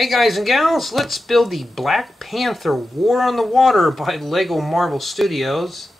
Hey guys and gals, let's build the Black Panther War on the Water by LEGO Marvel Studios.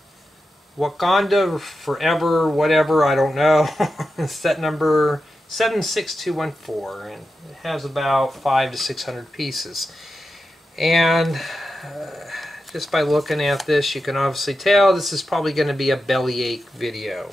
Wakanda Forever, whatever, I don't know. Set number 76214 and it has about 5 to 600 pieces. And uh, just by looking at this you can obviously tell this is probably going to be a bellyache video.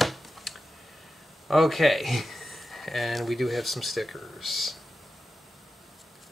Okay, and we do have some stickers.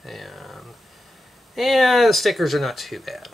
And the stickers are not too bad.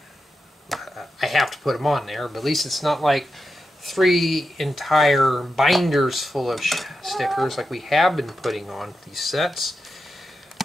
I have to put them on there, but at least it's not like three entire binders full of stickers like we have been putting on these sets.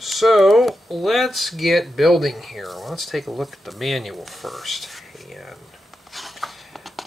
So let's get building here. Let's take a look at the manual first. And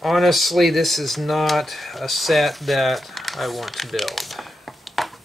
honestly, this is not a set that I want to build.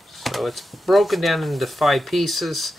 So it's broken down into five pieces.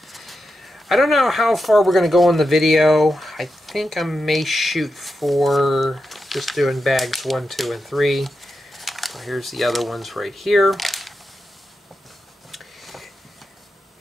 I don't know how far we're going to go in the video. I think I may shoot for just doing bags 1, 2, and 3. So here's the other ones right here.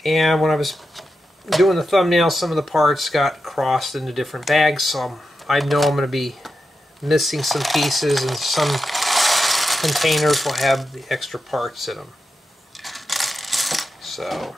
And when I was doing the thumbnail, some of the parts got crossed into different bags, so I know I'm going to be missing some pieces, and some containers will have the extra parts in them. So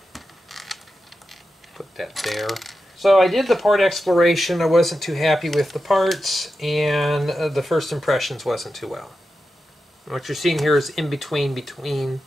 that there. So I did the part exploration. I wasn't too happy with the parts, and uh, the first impressions wasn't too well. What you're seeing here is in between between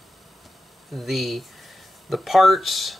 the the parts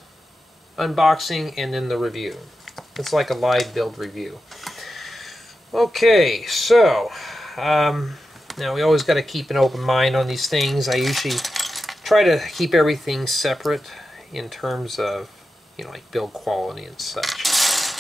unboxing and then the review. It's like a live build review. Okay, so um, now we always got to keep an open mind on these things. I usually try to keep everything separate in terms of you know, like build quality and such.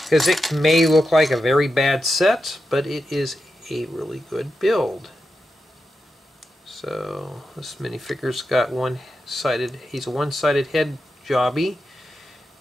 Because it may look like a very bad set, but it is a really good build. So this minifigure's got one-sided, he's a one-sided head jobby,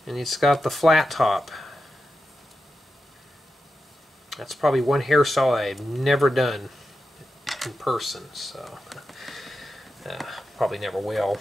and he's got the flat top. That's probably one hairstyle I've never done in person, so uh, probably never will.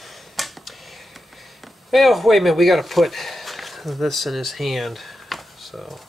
Well, wait a minute, we got to put this in his hand. So,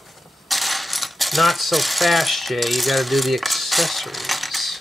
not so fast, Jay. You got to do the accessories.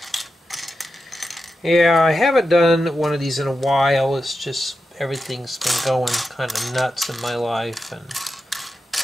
Yeah, I haven't done one of these in a while. It's just everything's been going kind of nuts in my life and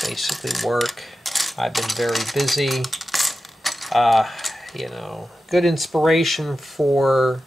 basically work. I've been very busy. Uh, you know, good inspiration for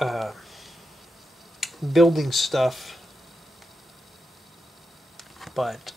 uh, building stuff. But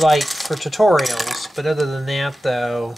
like for tutorials. But other than that though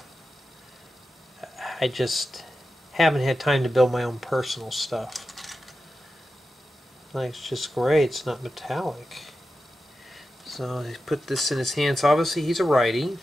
I just haven't had time to build my own personal stuff. Like it's just great it's not metallic. So he put this in his hands. Obviously he's a righty.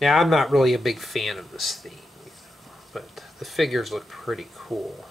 Now I'm not really a big fan of this theme but the figures look pretty cool.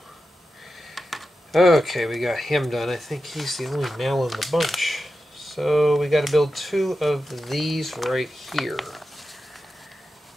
Okay, we got him done. I think he's the only male in the bunch. So we got to build two of these right here.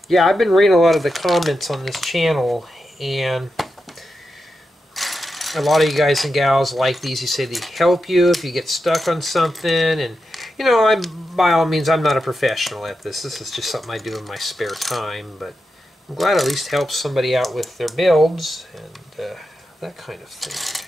Yeah, I've been reading a lot of the comments on this channel, and a lot of you guys and gals like these. You say they help you if you get stuck on something, and you know, I'm by all means, I'm not a professional at this. This is just something I do in my spare time, but I'm glad at least helps somebody out with their builds and uh, that kind of thing.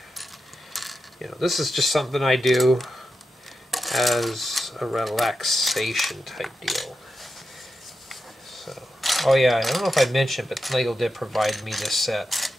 You know, this is just something I do as a relaxation type deal. So, oh yeah, I don't know if I mentioned, but LEGO did provide me this set.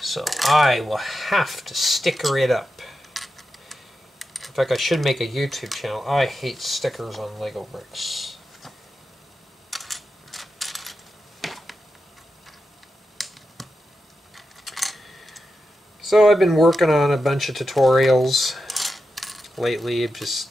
So I will have to sticker it up. In fact, I should make a YouTube channel. I hate stickers on LEGO bricks. So I've been working on a bunch of tutorials lately, just,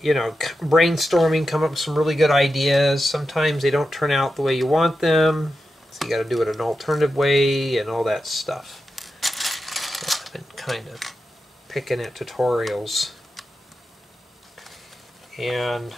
you know, brainstorming, come up with some really good ideas. Sometimes they don't turn out the way you want them, so you got to do it an alternative way and all that stuff. So I've been kind of picking at tutorials. And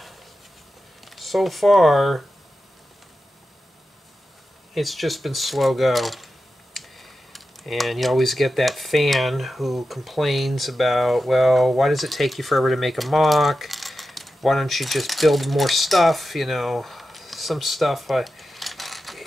so far, it's just been slow go. And you always get that fan who complains about, well, why does it take you forever to make a MOC? Why don't you just build more stuff? You know, some stuff I,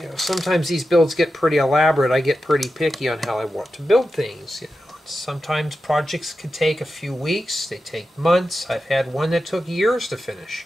you know, sometimes these builds get pretty elaborate. I get pretty picky on how I want to build things. You know, sometimes projects can take a few weeks. They take months. I've had one that took years to finish.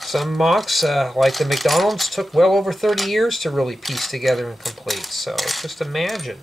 Some MOCs, uh, like the McDonald's, took well over 30 years to really piece together and complete. So just imagine.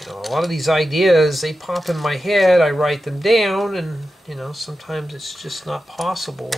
You know, a lot of these ideas, they pop in my head, I write them down, and, you know, sometimes it's just not possible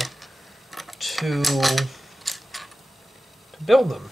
to, to build them.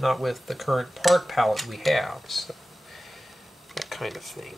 Not with the current part palette we have. So, that kind of thing.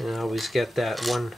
And I always get that one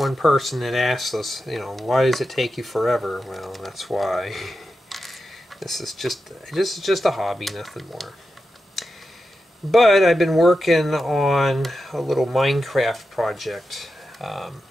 one person that asks us, you know, why does it take you forever? Well, that's why. This is just this is just a hobby, nothing more. But I've been working on a little Minecraft project. Um,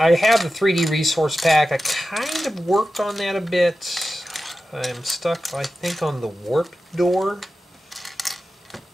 I have the 3D resource pack. I kind of worked on that a bit. I'm stuck, I think, on the warp door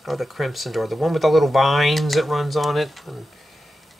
or the crimson door, the one with the little vines that runs on it.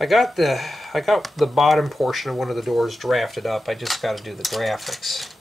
I got the I got the bottom portion of one of the doors drafted up. I just got to do the graphics.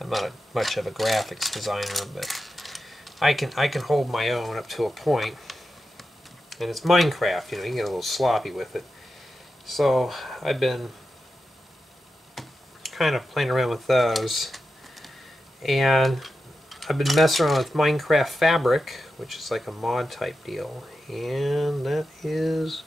I'm not a, much of a graphics designer, but I can I can hold my own up to a point. And it's Minecraft, you know, you can get a little sloppy with it. So I've been kind of playing around with those. And I've been messing around with Minecraft Fabric, which is like a mod type deal. And that is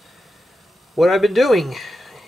what I've been doing.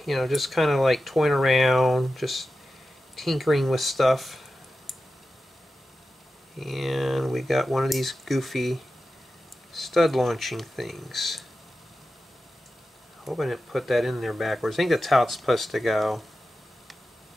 You know, just kind of like toying around, just tinkering with stuff. And we got one of these goofy stud launching things. Hoping it put that in there backwards. I think that's how it's supposed to go.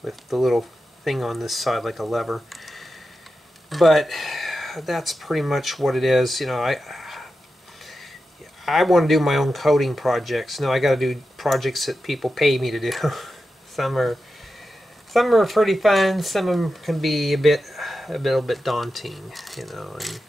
With the little thing on this side like a lever. But that's pretty much what it is. You know, I I want to do my own coding projects. No, I got to do projects that people pay me to do. some are some are pretty fun. Some of them can be a bit a little bit daunting, you know. And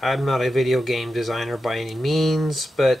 I'm not a video game designer by any means, but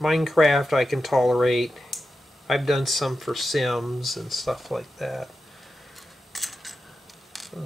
Minecraft I can tolerate. I've done some for Sims and stuff like that.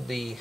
The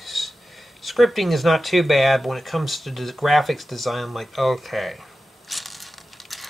scripting is not too bad when it comes to graphics design. I'm like, okay,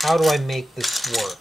how do I make this work?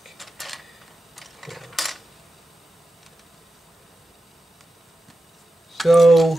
So,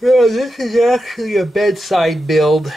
yeah, this is actually a bedside build.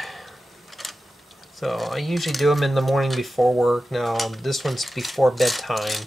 So I usually do them in the morning before work. Now this one's before bedtime.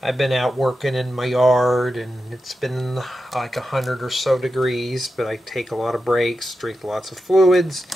I've been out working in my yard and it's been like a hundred or so degrees, but I take a lot of breaks, drink lots of fluids,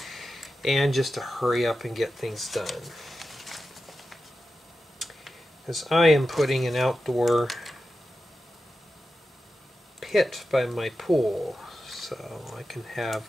and just to hurry up and get things done. Because I am putting an outdoor pit by my pool, so I can have,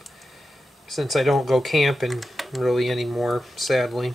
since I don't go camping really anymore, sadly,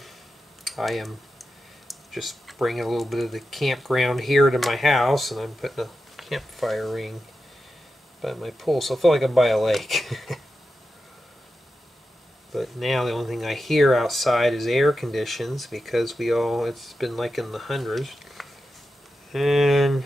I am just bringing a little bit of the campground here to my house, and I'm putting a campfire ring by my pool, so I feel like I'm by a lake. But now the only thing I hear outside is air conditions because we all, it's been like in the hundreds. And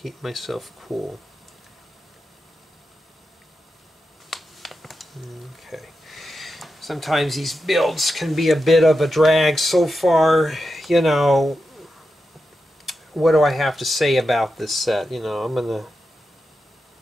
keep myself cool. Okay. Sometimes these builds can be a bit of a drag. So far, you know, what do I have to say about this set? You know, I'm going to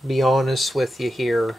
be honest with you here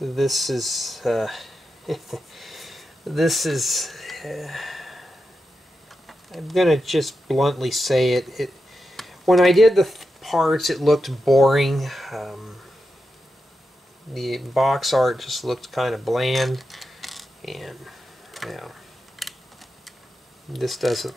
this is uh, this is uh, I'm gonna just bluntly say it, it when I did the parts it looked boring um, the box art just looked kind of bland and yeah this doesn't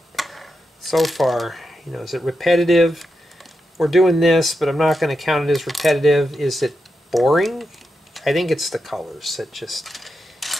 so far you know is it repetitive? We're doing this but I'm not going to count it as repetitive. Is it boring I think it's the colors that just...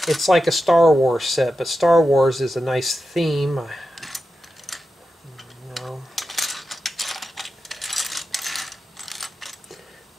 It's like a Star Wars set, but Star Wars is a nice theme.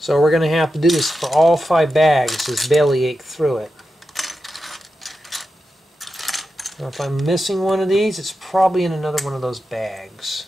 So we're going to have to do this for all five bags, is bellyache through it. Now if I'm missing one of these, it's probably in another one of those bags.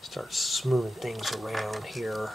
Start smoothing things around here.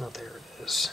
Oh, there it is.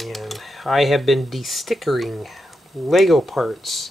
And I have been destickering Lego parts.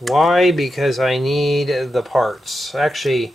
Why? Because I need the parts. Actually,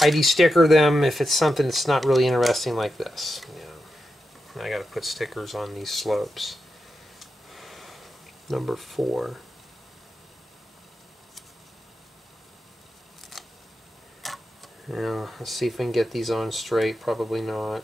I desticker them if it's something that's not really interesting like this. Yeah. I got to put stickers on these slopes. Number four. Yeah, let's see if we can get these on straight. Probably not.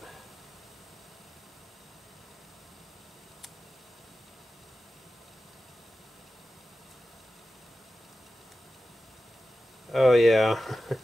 Oh yeah.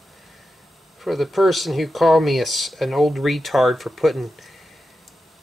for the person who called me a, an old retard for putting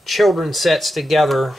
children sets together.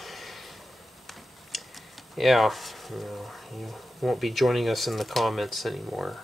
Yeah, you, know, you won't be joining us in the comments anymore.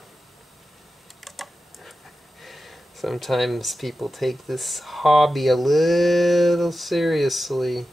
Sometimes people take this hobby a little seriously.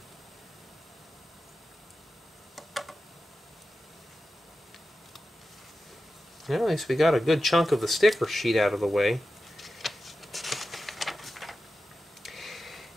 Well, at least we got a good chunk of the sticker sheet out of the way.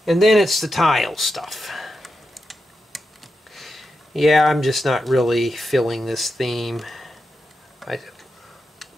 And then it's the tile stuff. Yeah, I'm just not really feeling this theme. I,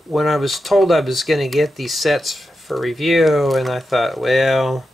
when I was told I was going to get these sets for review, and I thought, well,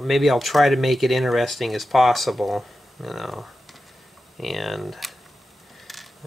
maybe I'll try to make it interesting as possible, you know. And,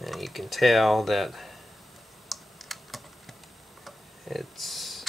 and you can tell that it's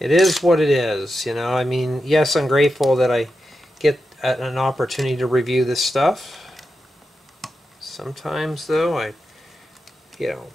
it is what it is, you know. I mean, yes, I'm grateful that I get an opportunity to review this stuff. Sometimes, though, I, you know,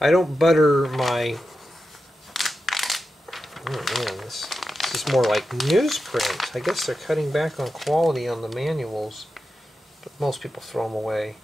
I don't butter my. Oh man, this, this is more like newsprint. I guess they're cutting back on quality on the manuals, but most people throw them away.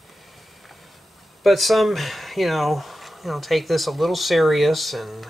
But some, you know, you know, take this a little serious, and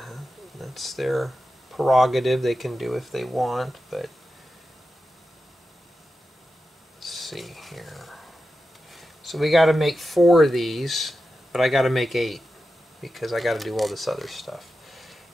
that's their prerogative. They can do if they want, but let's see here. So we got to make four of these, but I got to make eight because I got to do all this other stuff.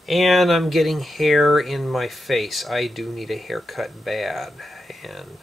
And I'm getting hair in my face. I do need a haircut bad, and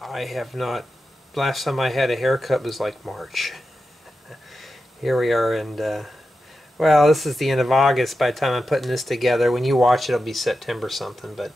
I have not. Last time I had a haircut was like March here we are and uh, well this is the end of August by the time I'm putting this together when you watch it it'll be September something but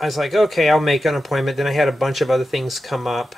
I was like okay I'll make an appointment then I had a bunch of other things come up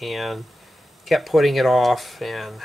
and kept putting it off and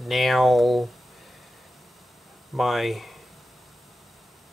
now my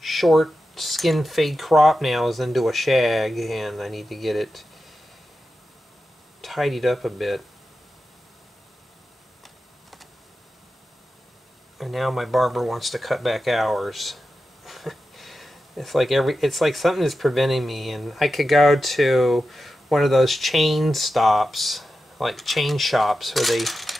short skin fade crop now is into a shag and I need to get it tidied up a bit and now my barber wants to cut back hours. it's like every it's like something is preventing me and I could go to one of those chain stops like chain shops where they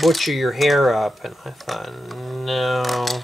butcher your hair up and I thought no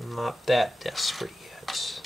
I'm not that desperate yet.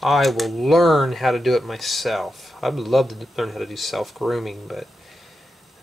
I will learn how to do it myself. I would love to learn how to do self grooming but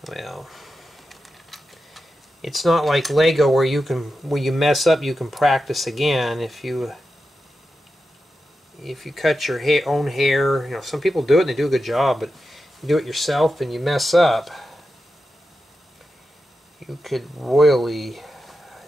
well it's not like Lego where you can when you mess up you can practice again if you if you cut your hair, own hair. You know some people do it and they do a good job but do it yourself and you mess up you could royally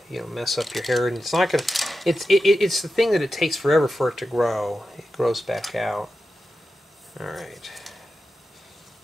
you know mess up your hair and it's not gonna it's it, it's the thing that it takes forever for it to grow it grows back out all right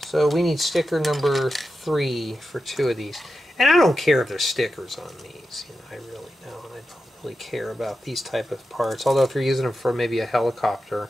so we need sticker number three for two of these and I don't care if there's stickers on these. You know, I really don't. I don't really care about these type of parts. Although if you're using them for maybe a helicopter,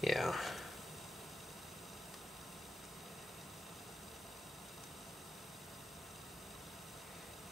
yeah.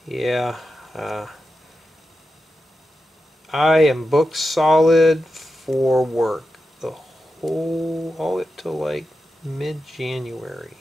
Yeah. Uh, I am booked solid for work the whole, all it till like mid-January.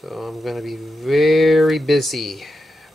So I'm going to be very busy.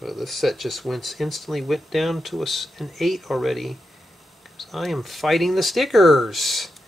Well, this set just went instantly went down to a, an 8 already. Because I am fighting the stickers.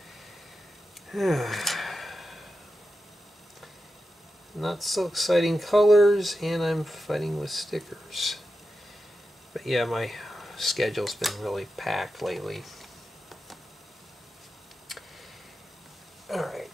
Not so exciting colors, and I'm fighting with stickers. But yeah, my schedule's been really packed lately. Alright.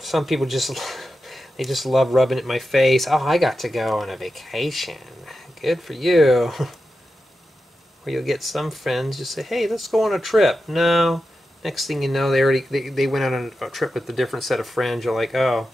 Some people just they just love rubbing it in my face. Oh, I got to go on a vacation. Good for you. or you'll get some friends just say, "Hey, let's go on a trip." No. Next thing you know, they already they, they went on a, trip with a different set of friends. You're like, "Oh,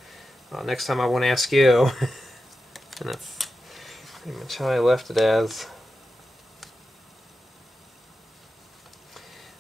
well, next time I won't ask you." and that's pretty much how I left it as.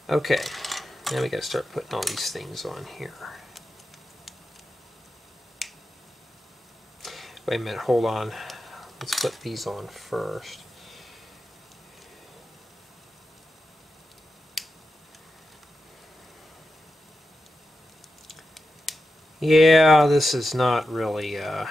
Okay, now we got to start putting all these things on here. Wait a minute, hold on. Let's put these on first. Yeah, this is not really uh,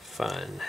fun.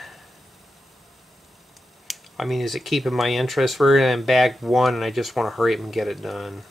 I mean, is it keeping my interest? We're in bag one, and I just want to hurry up and get it done.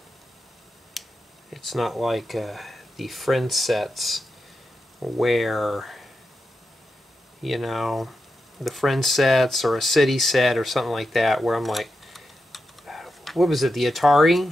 It's not like uh, the friend sets where you know, the friend sets or a city set or something like that where I'm like, what was it, the Atari?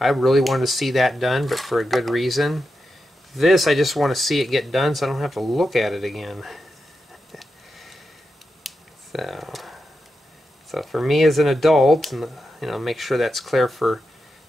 I really wanted to see that done, but for a good reason. This, I just want to see it get done so I don't have to look at it again. so, so for me as an adult, and you know, make sure that's clear for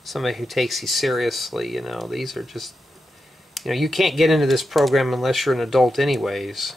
somebody who takes you seriously, you know, these are just you know, you can't get into this program unless you're an adult anyways.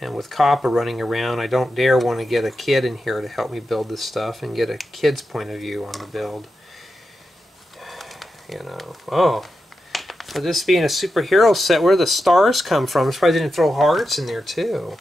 And with COPPA running around, I don't dare want to get a kid in here to help me build this stuff and get a kid's point of view on the build. You know, oh, for this being a superhero set, where the stars come from? It's probably didn't throw hearts in there too.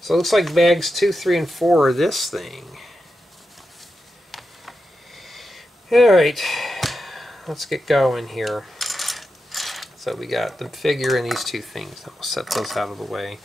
So it looks like bags two, three, and four are this thing. Alright, let's get going here. So we got the figure and these two things. We'll set those out of the way.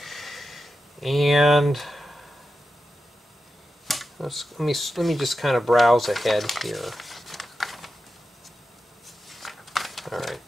And let me let me just kind of browse ahead here. All right.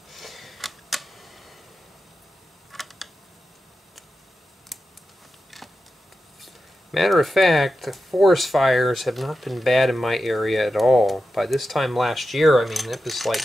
Matter of fact, the forest fires have not been bad in my area at all. By this time last year, I mean, it was like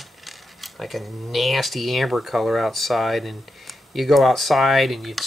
like a nasty amber color outside, and you go outside and you'd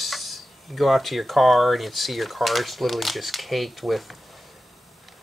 you go out to your car and you'd see your car's literally just caked with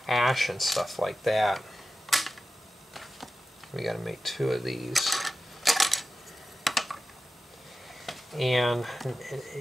ash and stuff like that. We got to make two of these. And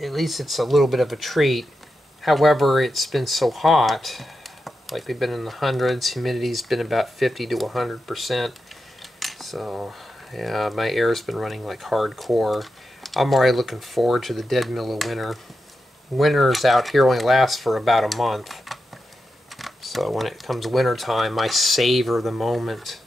at least it's a little bit of a treat However, it's been so hot, like we've been in the hundreds, humidity's been about 50 to 100%. So, yeah, my air's been running like hardcore. I'm already looking forward to the dead middle of winter. Winters out here only last for about a month. So when it comes winter time, I savor the moment.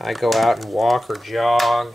I go out and walk or jog,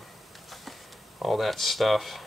all that stuff.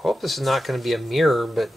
hope this is not going to be a mirror, but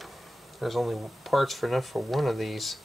there's only parts for enough for one of these.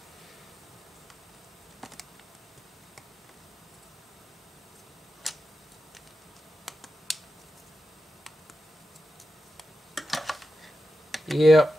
Yep.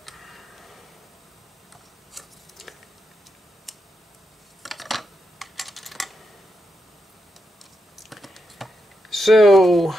So,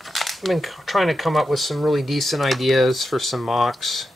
I've been trying to come up with some really decent ideas for some MOCs.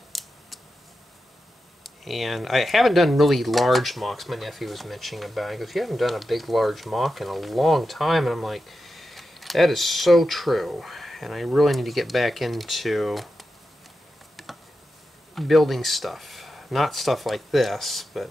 And I haven't done really large MOCs. My nephew was mentioning about. He goes, "You haven't done a big, large MOC in a long time." And I'm like, "That is so true." And I really need to get back into building stuff, not stuff like this, but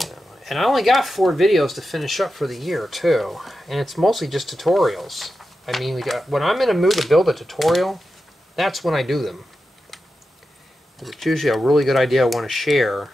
you know. And I only got four videos to finish up for the year too, and it's mostly just tutorials. I mean, we got, when I'm in a mood to build a tutorial, that's when I do them. It's usually a really good idea I want to share.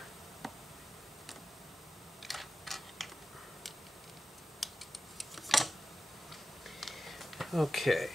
Okay.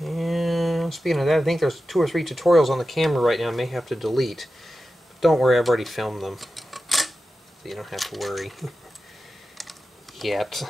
And speaking of that, I think there's two or three tutorials on the camera right now I may have to delete. But don't worry, I've already filmed them. So you don't have to worry. Yet.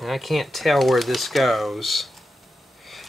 And I can't tell where this goes.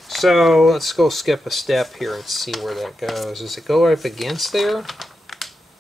So let's go skip a step here and see where that goes. Does it go up against there?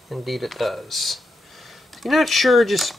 Indeed it does. If you're not sure, just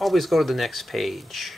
always go to the next page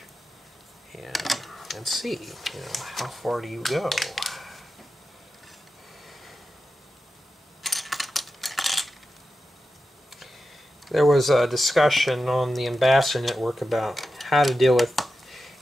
and, and see, you know, how far do you go? There was a discussion on the Ambassador Network about how to deal with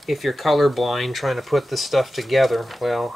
if you're colorblind trying to put this stuff together. Well,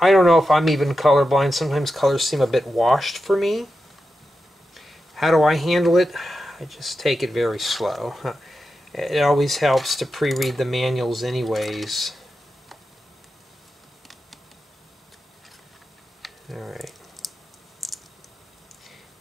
I don't know if I'm even colorblind. Sometimes colors seem a bit washed for me. How do I handle it? I just take it very slow. It always helps to pre-read the manuals anyways. Alright.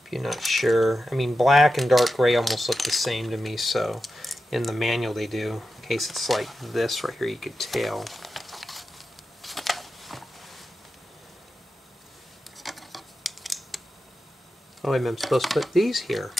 If you're not sure, I mean black and dark gray almost look the same to me, so in the manual they do. In case it's like this right here, you could tell. Oh, I'm supposed to put these here.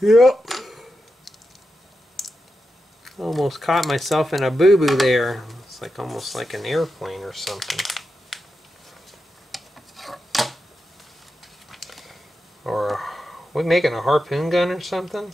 Yep. Almost caught myself in a boo-boo there. It's like almost like an airplane or something. Or we making a harpoon gun or something?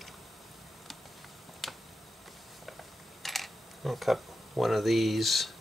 I'll cut one of these.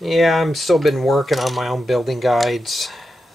Yeah, I'm still been working on my own building guides.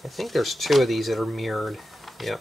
I think there's two of these that are mirrored. Yep.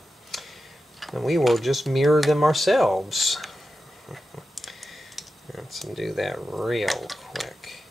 And we will just mirror them ourselves. Let's do that real quick.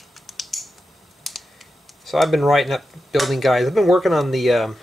So I've been writing up building guides. I've been working on the um,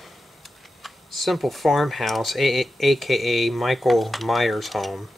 Simple Farmhouse, aka Michael Myers' home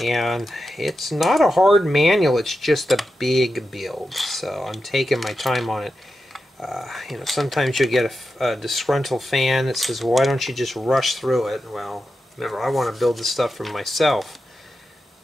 and it's not a hard manual it's just a big build so I'm taking my time on it uh, you know sometimes you'll get a, a, disgruntled fan that says why don't you just rush through it well remember I want to build the stuff for myself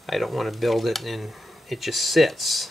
I don't want to build it and it just sits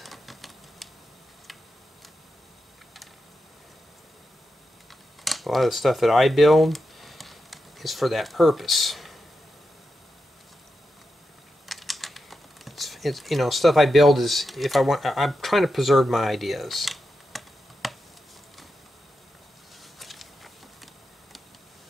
a lot of the stuff that I build is for that purpose it's you know stuff I build is if I want I'm trying to preserve my ideas.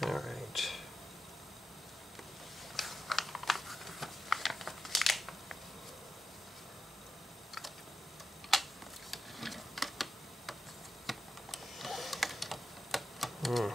All right.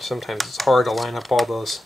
Sometimes it's hard to line up all those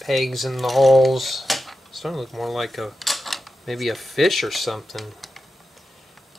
pegs in the holes. It's starting to look more like a maybe a fish or something.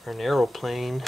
Or an aeroplane.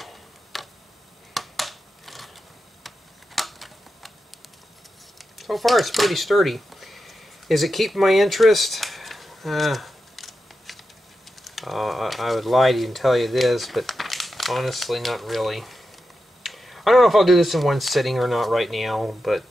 So far it's pretty sturdy. Is it keeping my interest? Uh, uh, I would lie to you and tell you this but honestly not really. I don't know if I'll do this in one sitting or not right now but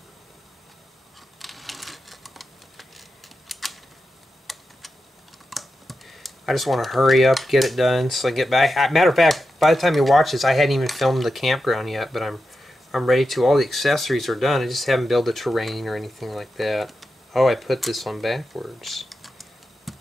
I just want to hurry up, get it done, so I get back. Matter of fact, by the time you watch this, I hadn't even filmed the campground yet, but I'm I'm ready to. All the accessories are done. I just haven't built the terrain or anything like that. Oh, I put this one backwards.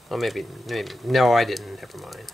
Oh, maybe, maybe. No, I didn't. Never mind.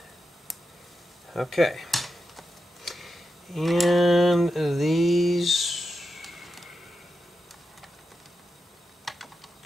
Okay. And these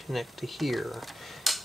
connect to here.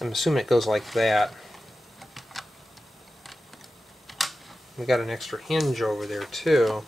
I'm assuming it goes like that. We got an extra hinge over there too.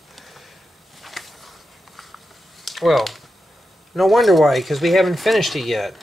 Well, no wonder why, because we haven't finished it yet.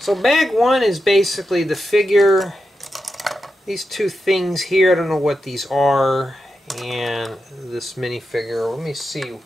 So bag one is basically the figure, these two things here, I don't know what these are, and this minifigure. Let me see.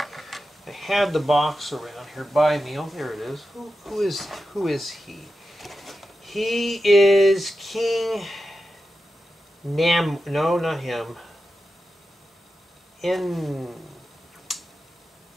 I had the box around here by me. Oh, there it is. Who, who is who is he? He is King Nam, no, not him. In,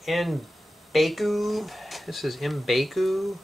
in Baku. This is in M'Baku.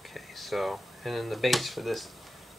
Okay, so, and then the base for this,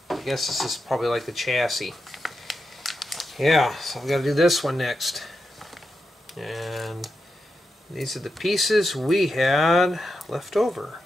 I guess this is probably like the chassis. Yeah, so I've got to do this one next. And these are the pieces we had left over.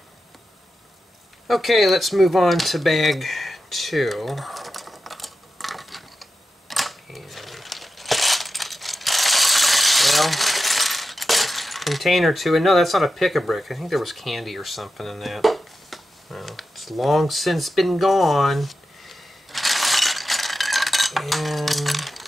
Okay, let's move on to bag two. And, well, container two, and no, that's not a pick-a-brick. I think there was candy or something in that. Well, it's long since been gone. And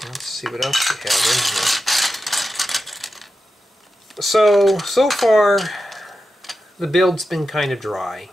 let's see what else we have in here. So, so far, the build's been kind of dry.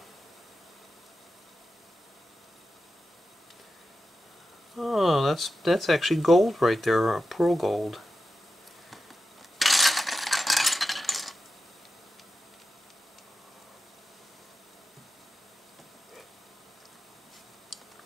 Oh, that's that's actually gold right there, pearl gold.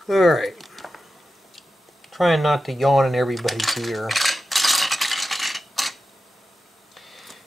Alright. Trying not to yawn in everybody's ear.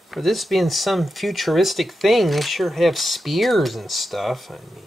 For this being some futuristic thing, they sure have spears and stuff. I mean...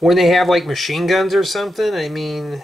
When they have like machine guns or something, I mean...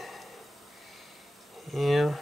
Yeah.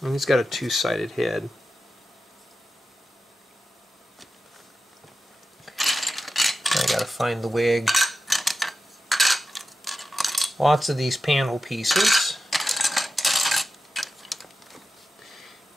He's got a two-sided head. I gotta find the wig. Lots of these panel pieces.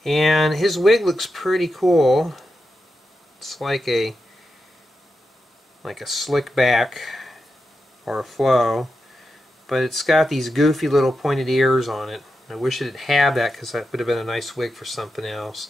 And his wig looks pretty cool. It's like a like a slick back or a flow, but it's got these goofy little pointed ears on it. I wish it had that because that would have been a nice wig for something else.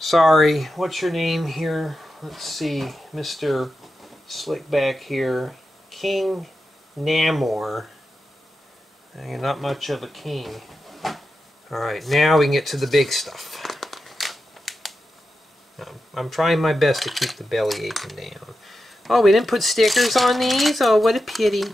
Sorry, what's your name here? Let's see, Mr. Slickback here. King Namor. Not much of a king. Alright, now we can get to the big stuff. I'm trying my best to keep the belly aching down. Oh, we didn't put stickers on these? Oh, what a pity.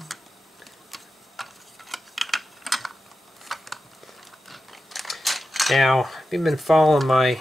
Now, if you've been following my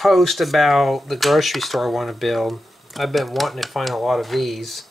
post about the grocery store I want to build, I've been wanting to find a lot of these.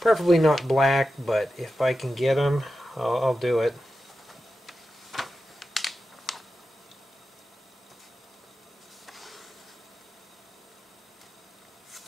Preferably not black, but if I can get them, I'll, I'll do it.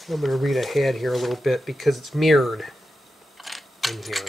I'm going to read ahead here a little bit because it's mirrored in here.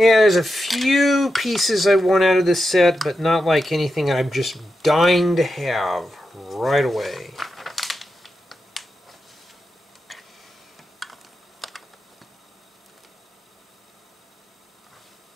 Yeah, there's a few pieces I want out of this set, but not like anything I'm just dying to have right away.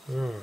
Hmm.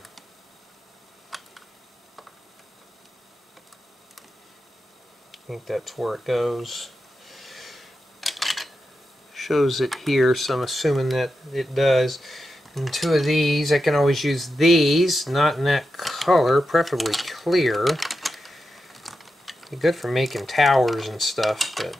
I think that's where it goes. Shows it here, so I'm assuming that it does. And two of these, I can always use these, not in that color, preferably clear. Be good for making towers and stuff, but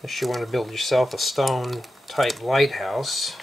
unless you want to build yourself a stone type lighthouse.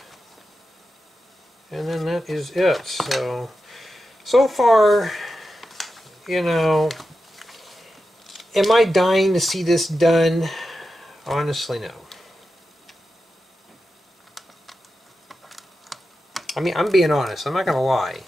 And then that is it. So so far you know am I dying to see this done? Honestly no I mean I'm being honest I'm not gonna lie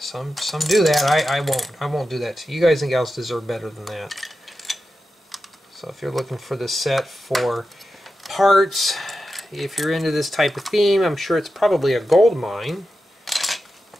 some some do that I, I won't I won't do that you guys and gals deserve better than that so if you're looking for the set for parts if you're into this type of theme, I'm sure it's probably a gold mine.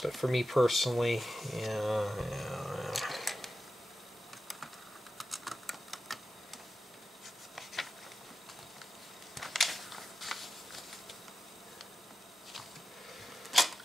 But for me personally, yeah, yeah.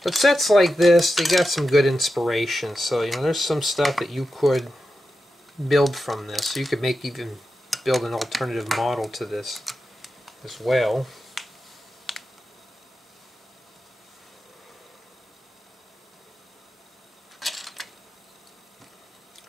But sets like this, they got some good inspiration. So, you know, there's some stuff that you could build from this. So you could make even build an alternative model to this as well.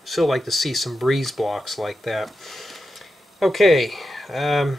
Still like to see some breeze blocks like that. Okay, um,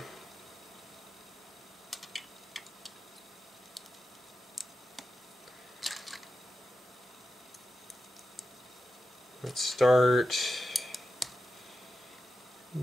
start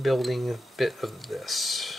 building a bit of this.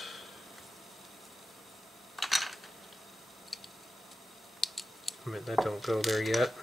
I mean, that don't go there yet.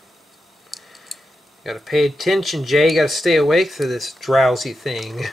Gotta pay attention, Jay. Gotta stay awake for this drowsy thing.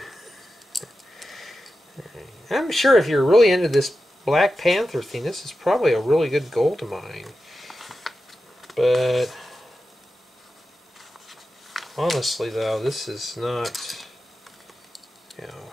I'm sure if you're really into this Black Panther thing, this is probably a really good gold to mine. But honestly, though, this is not. You know,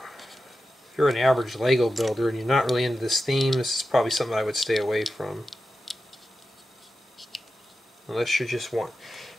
if you're an average Lego builder and you're not really into this theme, this is probably something I would stay away from. Unless you just want,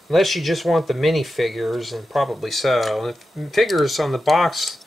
unless you just want the minifigures, and probably so. The figures on the box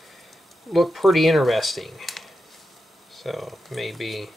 look pretty interesting. So maybe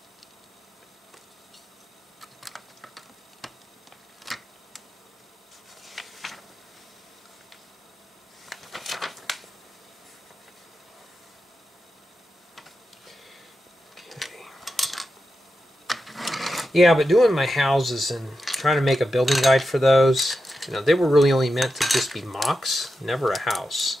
Yeah, but doing my houses and trying to make a building guide for those, you know, they were really only meant to just be MOCs, never a house.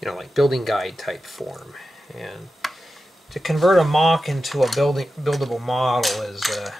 You know, like building guide type form. And to convert a MOC into a building buildable model is a,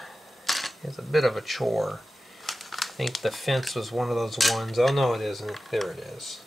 is a bit of a chore. I think the fence was one of those ones. Oh no, it isn't. There it is.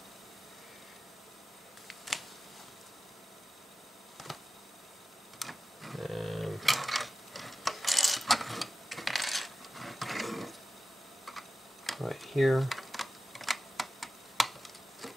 Right here.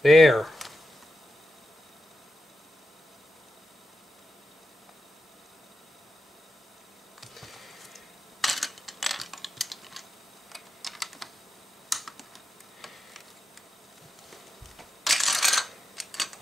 There.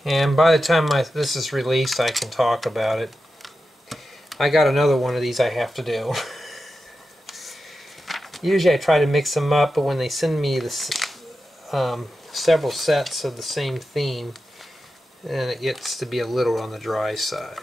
And by the time my, this is released, I can talk about it. I got another one of these I have to do. Usually I try to mix them up, but when they send me this, um, several sets of the same theme, and it gets to be a little on the dry side.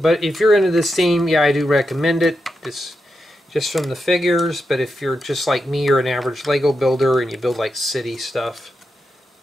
But if you're into this theme, yeah, I do recommend it. It's just from the figures, but if you're just like me, you're an average Lego builder and you build like city stuff,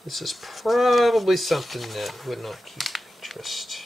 this is probably something that would not keep interest.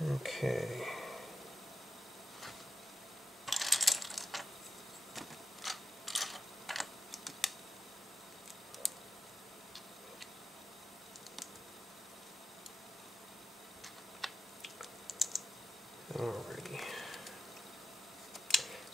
Okay.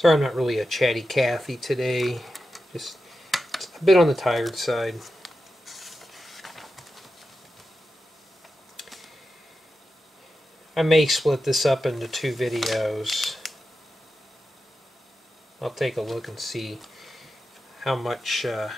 Sorry I'm not really a chatty Cathy today. Just a bit on the tired side. I may split this up into two videos. I'll take a look and see how much uh,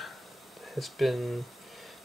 has been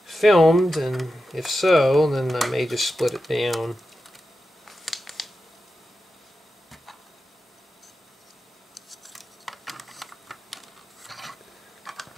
filmed and if so then I may just split it down.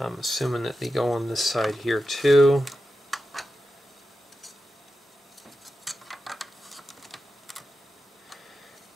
I'm assuming that they go on this side here too.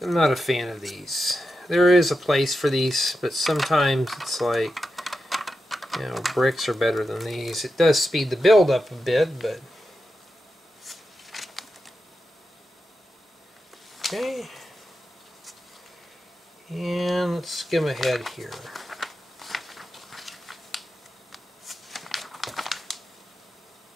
I'm not a fan of these. There is a place for these, but sometimes it's like, you know, bricks are better than these. It does speed the build up a bit, but... Okay. And let's skim ahead here.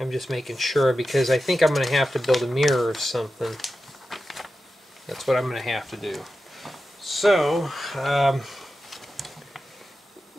I'm just making sure because I think I'm going to have to build a mirror or something. That's what I'm going to have to do. So, um,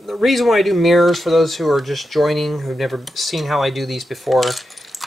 the reason why I do mirrors, for those who are just joining, who've never seen how I do these before,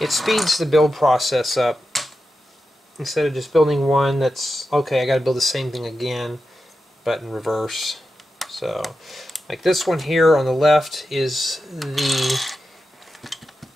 it speeds the build process up. instead of just building one that's okay I got to build the same thing again but in reverse so like this one here on the left is the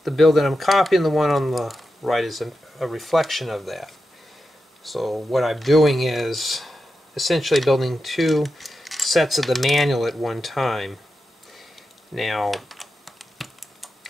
the build that I'm copying the one on the right is a, a reflection of that. So what I'm doing is essentially building two sets of the manual at one time. Now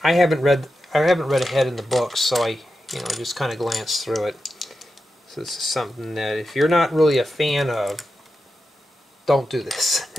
I haven't read I haven't read ahead in the book, so I you know just kind of glanced through it. So this is something that if you're not really a fan of, don't do this.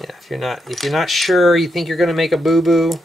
yeah, if you're not if you're not sure, you think you're going to make a boo-boo,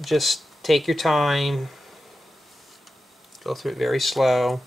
just take your time. Go through it very slow.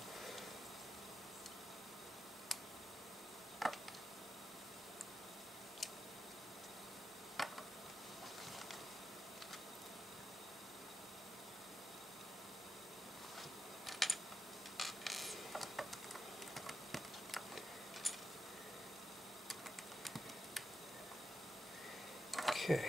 Okay.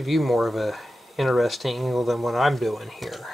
Give you more of a interesting angle than what I'm doing here.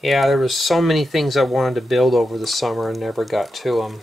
Yeah, there was so many things I wanted to build over the summer and never got to them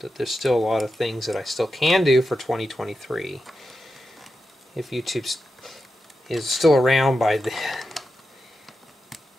that there's still a lot of things that I still can do for 2023 if YouTube is still around by then.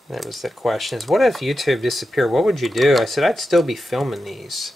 That was the question is what if YouTube disappeared? What would you do? I said I'd still be filming these.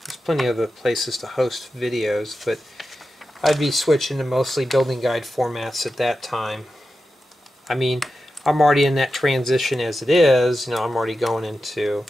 There's plenty of other places to host videos, but I'd be switching to mostly building guide formats at that time. I mean, I'm already in that transition as it is. You know, I'm already going into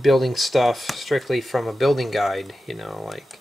building stuff strictly from a building guide, you know, like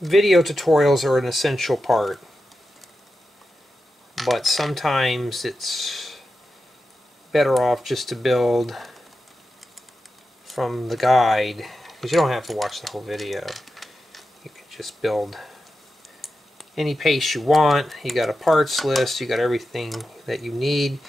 video tutorials are an essential part, but sometimes it's better off just to build from the guide, because you don't have to watch the whole video. You can just build any pace you want. You got a parts list, you got everything that you need.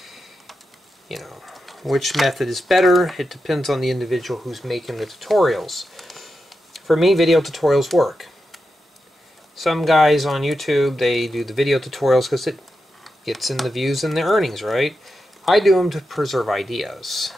You know, which method is better? It depends on the individual who's making the tutorials. For me, video tutorials work. Some guys on YouTube, they do the video tutorials because it gets in the views and the earnings, right? I do them to preserve ideas.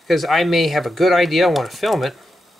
Because I may have a good idea, I want to film it,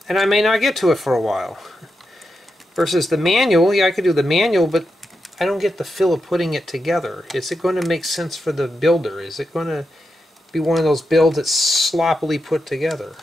and I may not get to it for a while. Versus the manual, yeah, I could do the manual, but I don't get the feel of putting it together. Is it going to make sense for the builder? Is it going to be one of those builds that's sloppily put together?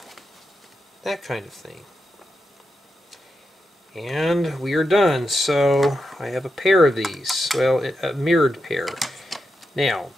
That kind of thing. And we are done. So I have a pair of these. Well, a mirrored pair. Now,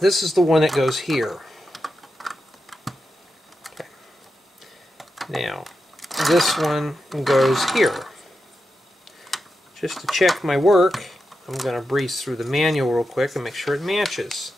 this is the one that goes here. Okay. Now, this one goes here. Just to check my work, I'm going to breeze through the manual real quick and make sure it matches.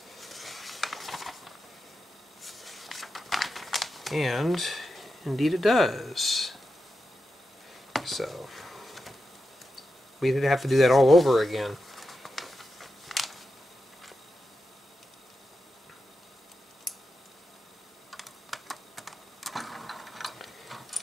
And indeed it does. So we did have to do that all over again.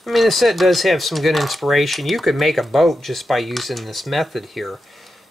I mean, the set does have some good inspiration. You could make a boat just by using this method here.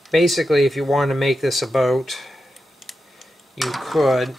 Basically, if you want to make this a boat, you could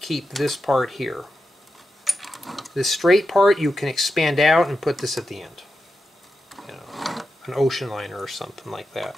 keep this part here. This straight part you can expand out and put this at the end. An ocean liner or something like that.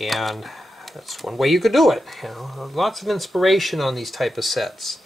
And that's one way you could do it. You know, lots of inspiration on these type of sets.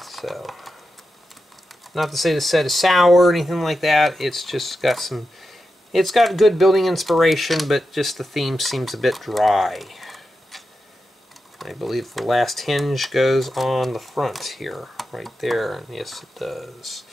So. Not to say the set is sour or anything like that. It's just got some... It's got good building inspiration, but just the theme seems a bit dry. I believe the last hinge goes on the front here, right there. And yes, it does.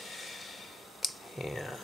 And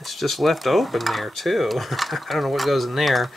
it's just left open there, too. I don't know what goes in there.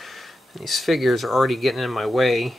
These figures are already getting in my way.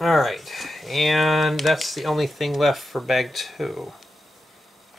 Alright, and that's the only thing left for bag two.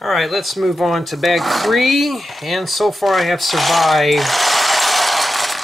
Alright, let's move on to bag three, and so far I have survived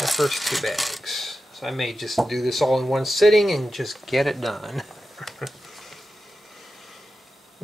the first two bags. So I may just do this all in one sitting and just get it done.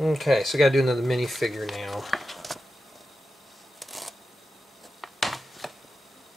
okay, so I gotta do another minifigure now.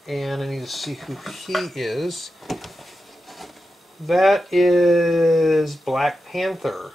And I need to see who he is. That is Black Panther.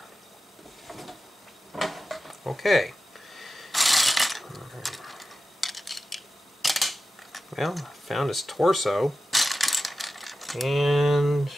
Okay. Well, I found his torso. And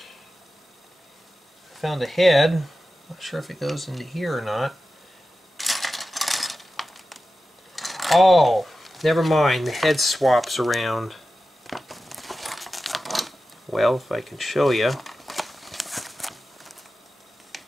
found a head. Not sure if it goes into here or not. Oh, never mind. The head swaps around. Well, if I can show you.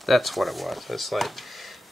That's what it was. It's like,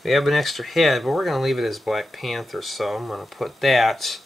we have an extra head, but we're going to leave it as Black Panther, so I'm going to put that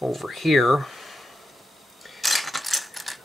over here.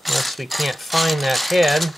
Unless we can't find that head.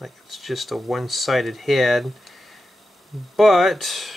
Like it's just a one-sided head. But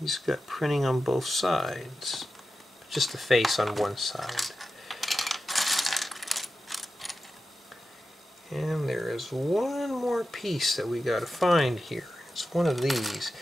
he's got printing on both sides. Just the face on one side. And there is one more piece that we got to find here. It's one of these.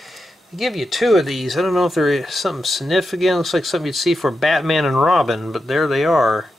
They give you two of these. I don't know if there is something significant. Looks like something you'd see for Batman and Robin, but there they are.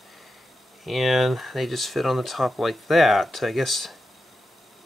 And they just fit on the top like that. I guess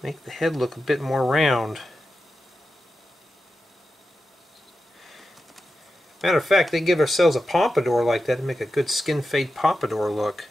make the head look a bit more round. Matter of fact, they give ourselves a pompadour like that to make a good skin fade pompadour look.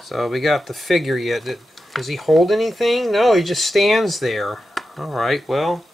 So we got the figure yet. Does he hold anything? No, he just stands there. Alright, well,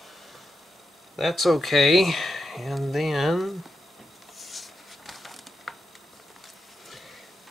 that's okay. And then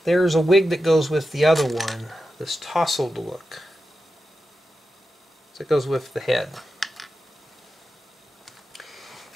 there's a wig that goes with the other one, this tousled look. So it goes with the head.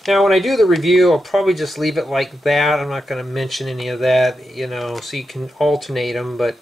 Now when I do the review, I'll probably just leave it like that. I'm not going to mention any of that, you know, so you can alternate them, but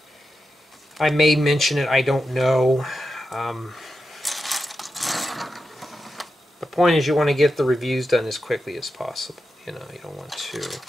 I may mention it, I don't know. Um, the point is you want to get the reviews done as quickly as possible. You know, you don't want to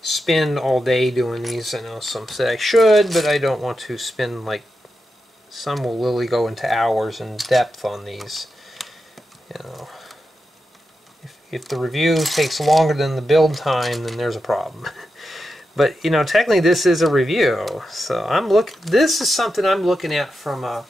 spend all day doing these. I know some say I should, but I don't want to spend like some will literally go into hours in depth on these. You know, if, the review takes longer than the build time, then there's a problem. But you know, technically this is a review, so I'm look. This is something I'm looking at from a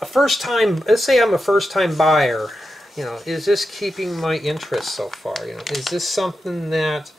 a first time. Let's say I'm a first time buyer. You know, is this keeping my interest so far? You know, is this something that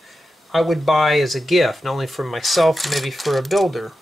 I would buy as a gift, not only for myself, maybe for a builder?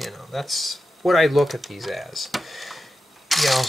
You know, that's what I look at these as. You know,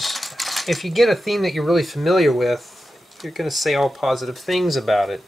if you get a theme that you're really familiar with, you're going to say all positive things about it.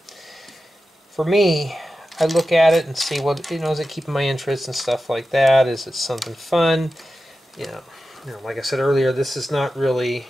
For me, I look at it and see well, you know is it keeping my interest and stuff like that. Is it something fun? You know, you know, like I said earlier, this is not really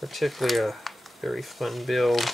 particularly a very fun build.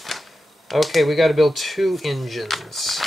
Okay, we got to build two engines.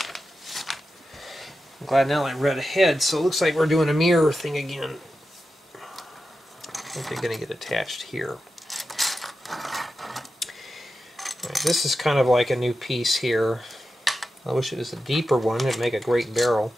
I'm glad now I read ahead, so it looks like we're doing a mirror thing again. I think they're going to get attached here. Right, this is kind of like a new piece here. I wish it was a deeper one. It'd make a great barrel.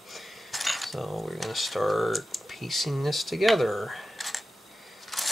So we're going to start piecing this together.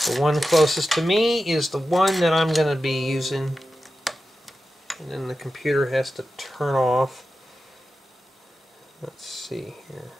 The one closest to me is the one that I'm going to be using. And then the computer has to turn off. Let's see here.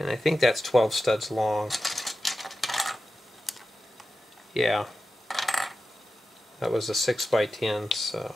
And I think that's 12 studs long. Yeah. That was a 6 by 10 so...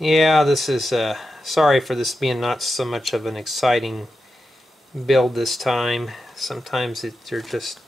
Yeah, this is, uh, sorry for this being not so much of an exciting build this time. Sometimes it, they're just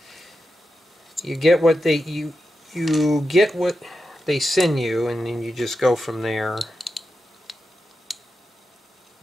you get what they you you get what they send you and then you just go from there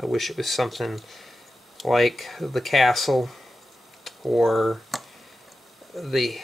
I wish it was something like the castle or the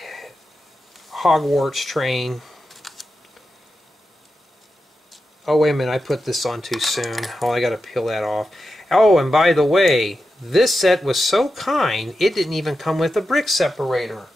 Hogwarts train. Oh, wait a minute, I put this on too soon. Oh, I gotta peel that off. Oh, and by the way, this set was so kind, it didn't even come with a brick separator.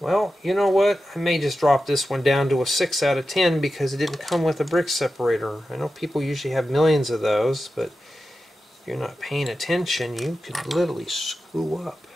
Well, you know what? I may just drop this one down to a 6 out of 10 because it didn't come with a brick separator. I know people usually have millions of those, but if you're not paying attention, you could literally screw up.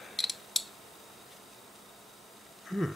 Hmm.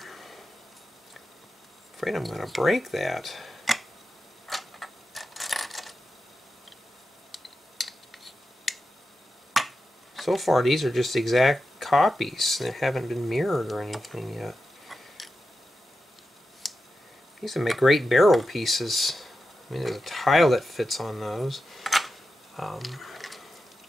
Afraid I'm going to break that. So far, these are just exact copies. They haven't been mirrored or anything yet. These would make great barrel pieces. I mean, there's a tile that fits on those. Um,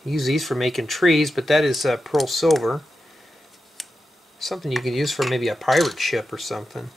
use these for making trees, but that is uh, pearl silver. Something you could use for maybe a pirate ship or something.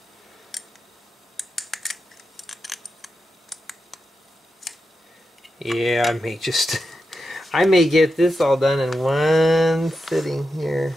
Yeah, I may just... I may get this all done in one sitting here.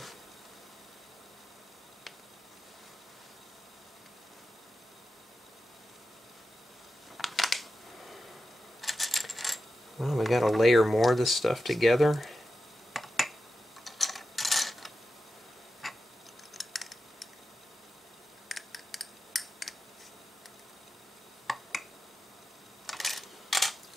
Well, we got to layer more of this stuff together.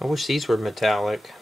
I wish these were metallic.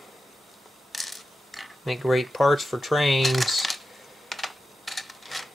Make great parts for trains.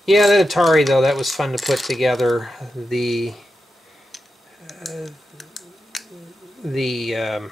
Yeah, that Atari though, that was fun to put together. The uh, the um,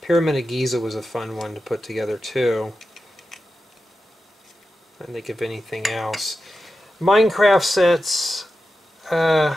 Pyramid of Giza was a fun one to put together too. I think of anything else. Minecraft sets, uh,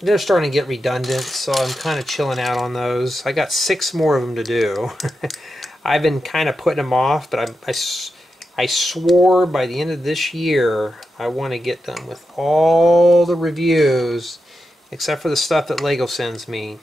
they're starting to get redundant, so I'm kind of chilling out on those. I got six more of them to do. I've been kind of putting them off, but I, I, I swore by the end of this year I want to get done with all the reviews except for the stuff that Lego sends me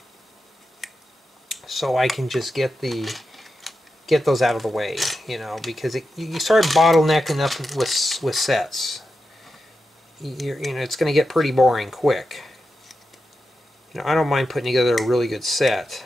so I can just get the get those out of the way you know because it, you start bottlenecking up with with sets. You're, you know it's going to get pretty boring quick. You know I don't mind putting together a really good set.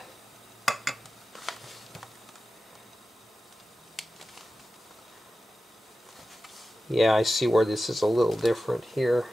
Yeah I see where this is a little different here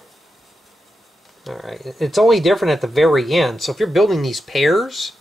Alright, it's only different at the very end. So if you're building these pairs,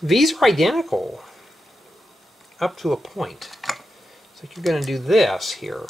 these are identical up to a point. So you're going to do this here.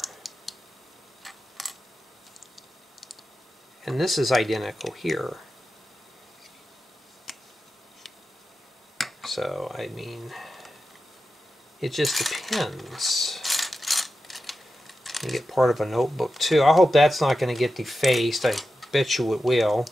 And this is identical here. So, I mean, it just depends. You get part of a notebook too. I hope that's not going to get defaced. I bet you it will.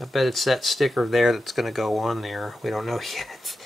I bet it's that sticker there that's going to go on there. We don't know yet.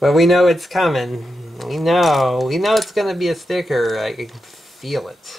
But we know it's coming. We know. We know it's going to be a sticker. I can feel it.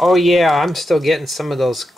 Oh yeah, I'm still getting some of those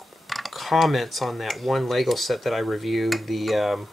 comments on that one Lego set that I reviewed. The um,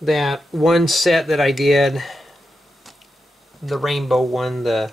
That one set that I did. The rainbow one. The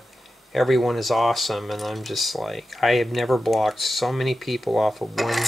everyone is awesome and I'm just like I have never blocked so many people off of one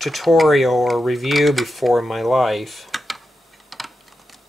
tutorial or review before in my life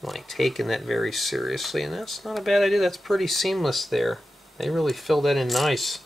like taking that very seriously and that's not a bad idea. That's pretty seamless there. They really fill that in nice.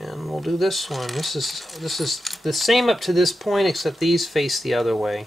And we'll do this one. This is this is the same up to this point except these face the other way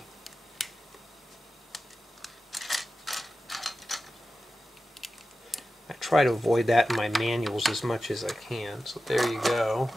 try to avoid that in my manuals as much as I can. So there you go.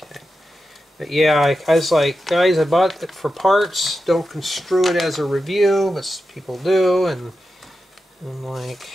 Okay. But yeah, I, I was like, guys, I bought it for parts. Don't construe it as a review, but people do. And I'm like,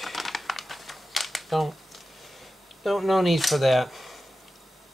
don't, don't, no need for that.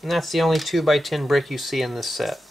And that's the only 2x10 brick you see in this set.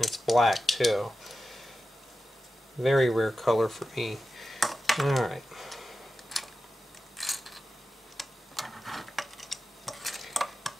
It's black too. Very rare color for me. Alright.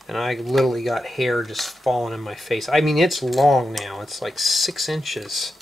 And I literally got hair just falling in my face. I mean, it's long now. It's like six inches.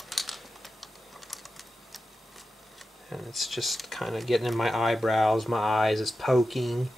And it's just kind of getting in my eyebrows, my eyes, it's poking.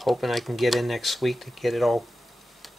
Hoping I can get in next week to get it all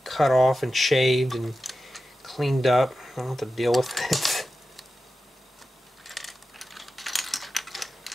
cut off and shaved and cleaned up. I don't have to deal with it.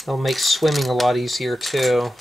It'll make swimming a lot easier too.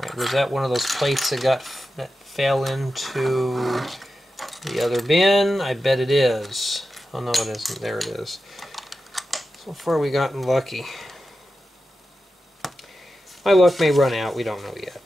Right, was that one of those plates that got that fell into the other bin? I bet it is. Oh no, it isn't. There it is. So far we gotten lucky. My luck may run out. We don't know yet.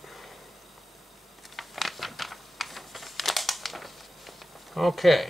Okay.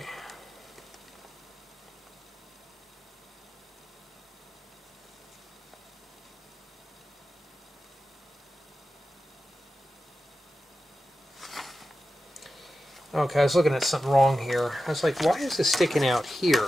Okay, I was looking at something wrong here. I was like, why is this sticking out here?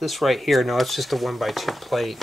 This right here, no, it's just a one by two plate.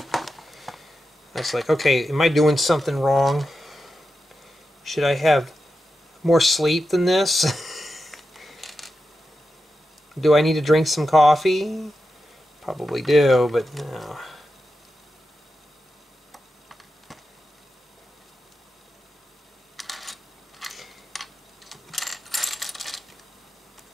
I was like, okay, am I doing something wrong? Should I have more sleep than this? do I need to drink some coffee? Probably do, but no.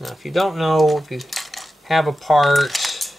Now, if you don't know, if you have a part,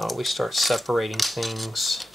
oh, we start separating things.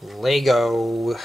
Lego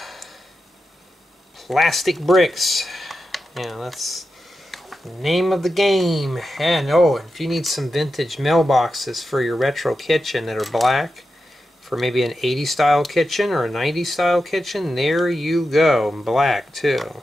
plastic bricks. Yeah, that's the name of the game. And oh, if you need some vintage mailboxes for your retro kitchen that are black, for maybe an 80 style kitchen or a 90 style kitchen, there you go. Black too.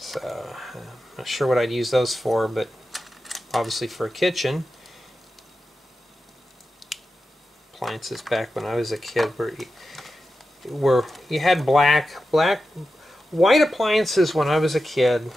So, I'm not sure what I'd use those for, but obviously for a kitchen. Appliances back when I was a kid were were you had black black white appliances when I was a kid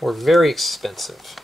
were very expensive.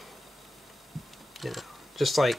You know, just like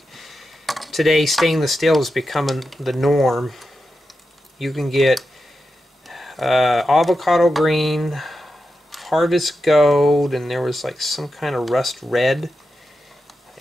today stainless steel is becoming the norm you can get uh, avocado green, harvest gold, and there was like some kind of rust red.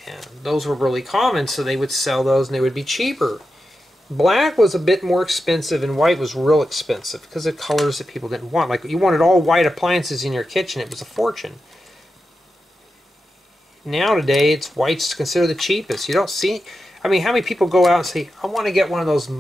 And those were really common, so they would sell those and they would be cheaper. Black was a bit more expensive and white was real expensive because of colors that people didn't want. Like you wanted all white appliances in your kitchen, it was a fortune. Now today, it's white's considered the cheapest. You don't see, I mean, how many people go out and say, I want to get one of those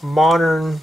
modern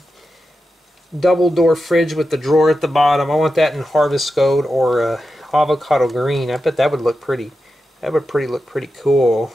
double door fridge with the drawer at the bottom. I want that in harvest gold or uh, avocado green. I bet that would look pretty. That would pretty look pretty cool.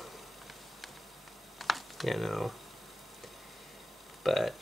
You know. But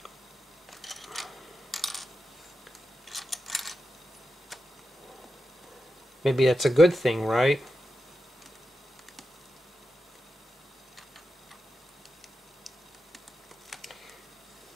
maybe that's a good thing, right?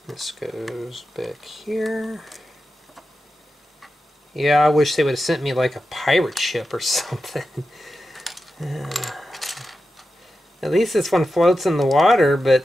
This goes back here. Yeah, I wish they would have sent me like a pirate ship or something. uh, at least this one floats in the water, but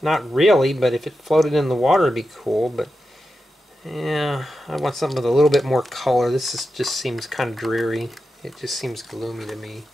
not really, but if it floated in the water it'd be cool, but yeah, I want something with a little bit more color. This is, just seems kind of dreary. It just seems gloomy to me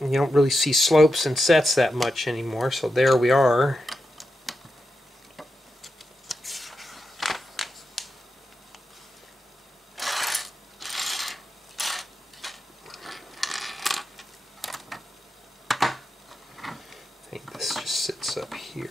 you don't really see slopes and sets that much anymore, so there we are. I think this just sits up here.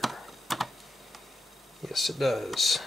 Yes, it does.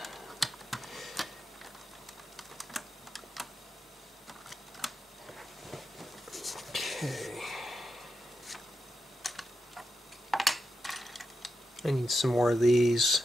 I need some more of these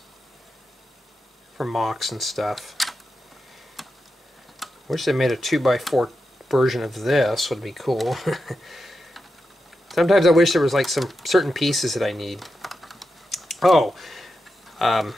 for MOCs and stuff. Wish they made a 2x4 version of this would be cool. Sometimes I wish there was like some certain pieces that I need. Oh, um,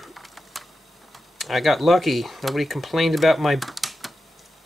I got lucky. Nobody complained about my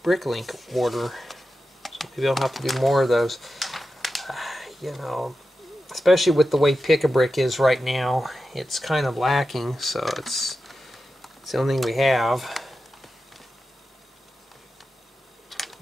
Bricklink order. So maybe I'll have to do more of those. Uh, you know, especially with the way Pick-a-Brick is right now, it's kind of lacking, so it's, it's the only thing we have.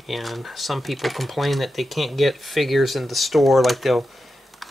And some people complain that they can't get figures in the store, like they'll,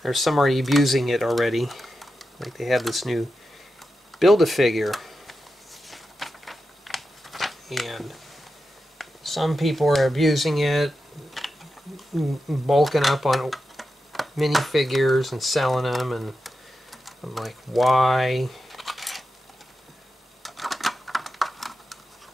there's some already abusing it already. Like they have this new Build-A-Figure. And some people are abusing it, bulking up on minifigures and selling them, and I'm like, why?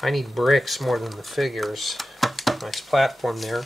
I need bricks more than the figures. Nice platform there.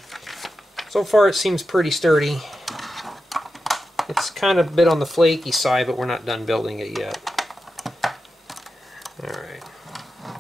So far it seems pretty sturdy. It's kind of a bit on the flaky side, but we're not done building it yet. Alright,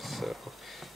so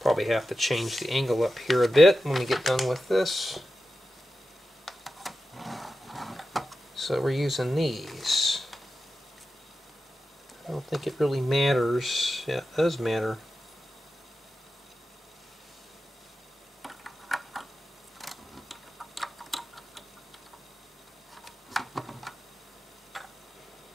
probably have to change the angle up here a bit when we get done with this. So we're using these. I don't think it really matters. Yeah, it does matter.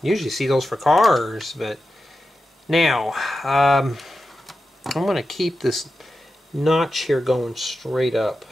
Usually see those for cars, but now um, I'm going to keep this notch here going straight up.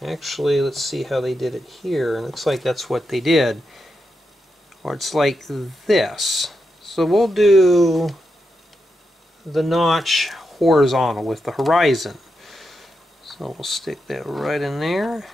Actually, let's see how they did it here. It looks like that's what they did. Or it's like this. So we'll do the notch horizontal with the horizon. So we'll stick that right in there.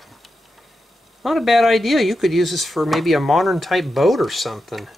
Not a bad idea. You could use this for maybe a modern type boat or something.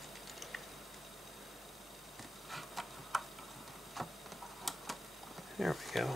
There we go.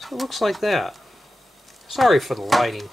So it looks like that. Sorry for the lighting.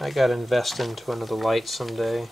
I got to invest into another light someday.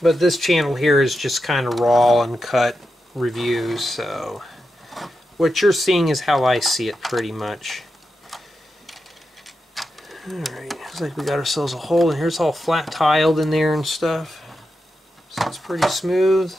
But this channel here is just kind of raw and cut reviews, so what you're seeing is how I see it pretty much. Alright, looks like we got ourselves a hole, and here's all flat tiled in there and stuff. So it's pretty smooth.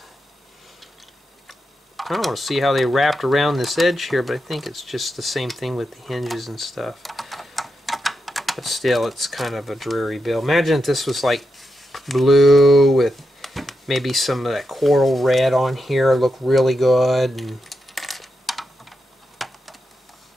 I don't want to see how they wrapped around this edge here, but I think it's just the same thing with the hinges and stuff. But still, it's kind of a dreary build. Imagine if this was like blue with maybe some of that coral red on here. Look really good. And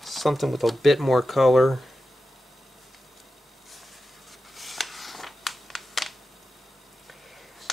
something with a bit more color.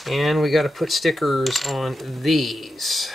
And we got to put stickers on these.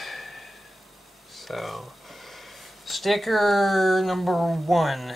So, sticker number one.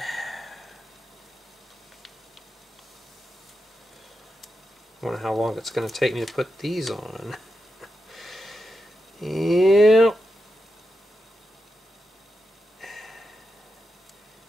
Wonder how long it's going to take me to put these on. Yep.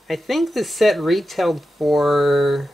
I think the set retailed for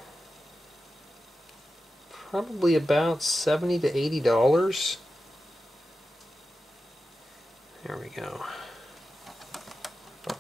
probably about 70 to 80 dollars. There we go.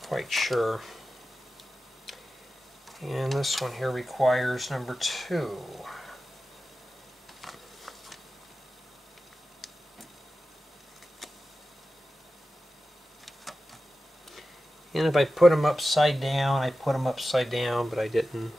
Quite sure. And this one here requires number two. And if I put them upside down, I put them upside down, but I didn't.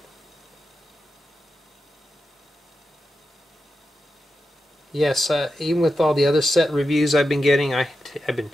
Yes, uh, even with all the other set reviews I've been getting, I, have been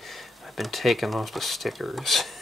I've been taking off the stickers.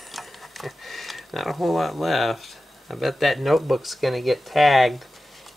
Not a whole lot left. I bet that notebook's going to get tagged.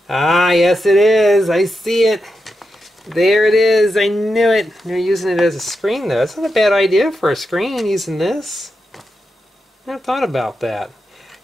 Ah, yes it is. I see it. There it is. I knew it. They're using it as a screen, though. That's not a bad idea for a screen, using this. I thought about that.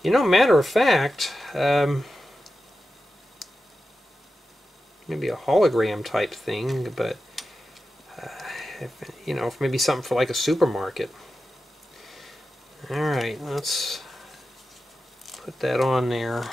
You know, matter of fact, um, maybe a hologram type thing, but, uh, if, you know, maybe something for like a supermarket. Alright, let's put that on there.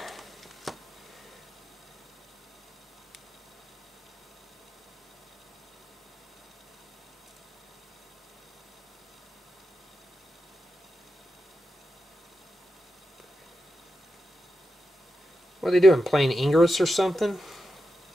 What are they doing? Playing Ingress or something?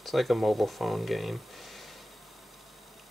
It's like a mobile phone game.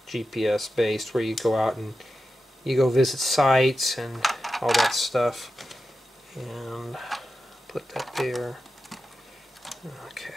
GPS based where you go out and you go visit sites and all that stuff. And put that there. Okay.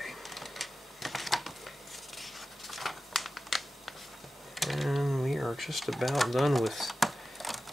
And we are just about done with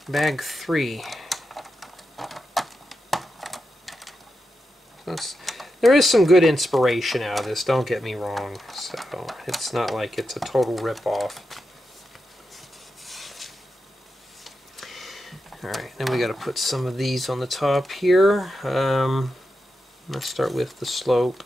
bag three. That's, there is some good inspiration out of this, don't get me wrong. So it's not like it's a total rip-off. Alright, then we got to put some of these on the top here. Um, let's start with the slope.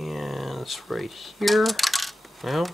And it's right here. Well,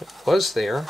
it was there.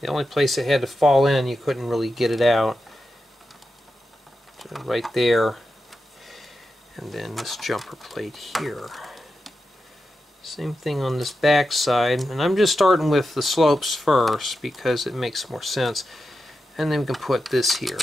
The only place it had to fall in, you couldn't really get it out. Right there. And then this jumper plate here. Same thing on this back side. And I'm just starting with the slopes first because it makes more sense. And then we can put this here.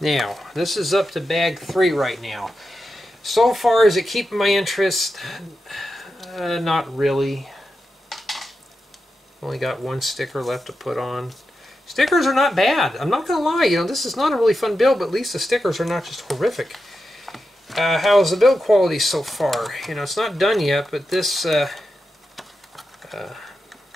Now, this is up to bag three right now. So far, is it keeping my interest? Uh, not really. Only got one sticker left to put on. Stickers are not bad. I'm not going to lie. You know, this is not a really fun build, but at least the stickers are not just horrific. Uh, how's the build quality so far? You know, it's not done yet, but this uh, uh,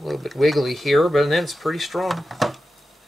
a little bit wiggly here, but then it's pretty strong.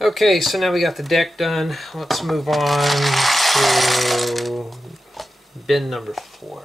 Okay, so now we got the deck done. Let's move on to bin number four.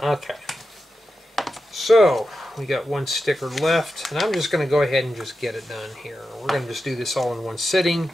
Okay. So, we got one sticker left, and I'm just going to go ahead and just get it done here. We're going to just do this all in one sitting.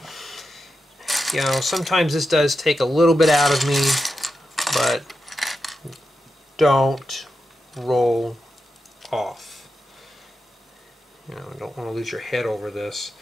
You know, sometimes this does take a little bit out of me, but don't roll off. You know, don't want to lose your head over this.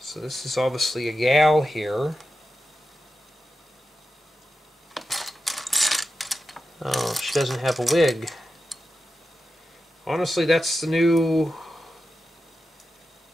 So this is obviously a gal here. Oh, she doesn't have a wig. Honestly, that's the new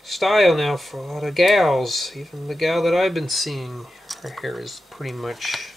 style now for a lot of gals. Even the gal that I've been seeing, her hair is pretty much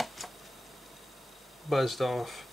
buzzed off.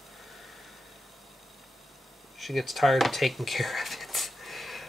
She gets tired of taking care of it.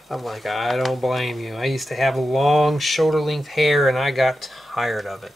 I'm like, I don't blame you. I used to have long shoulder length hair and I got tired of it.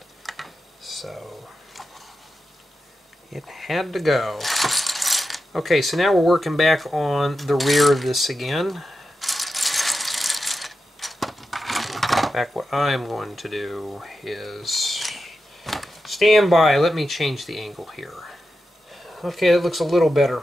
So, it had to go. Okay, so now we're working back on the rear of this again. Back what I'm going to do is stand by. Let me change the angle here. Okay, that looks a little better.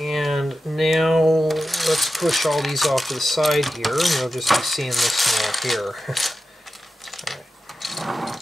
And now let's push all these off to the side here. You'll just be seeing this now here.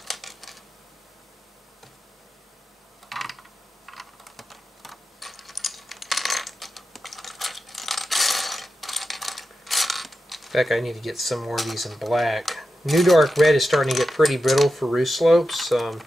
In fact, I need to get some more of these in black. New Dark Red is starting to get pretty brittle for roof slopes. Um,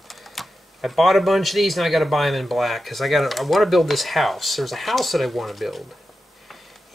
I bought a bunch of these and I got to buy them in black because I got I want to build this house. There's a house that I want to build.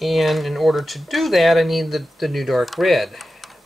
And in order to do that, I need the, the New Dark Red.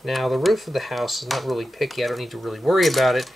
Now, the roof of the house is not really picky. I don't need to really worry about it.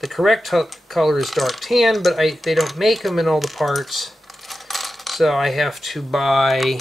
The correct color is dark tan, but I, they don't make them in all the parts. So I have to buy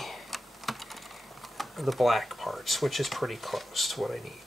the black parts, which is pretty close to what I need.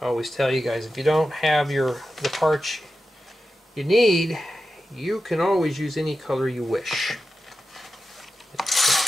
I always tell you guys, if you don't have your the parts you need, you can always use any color you wish.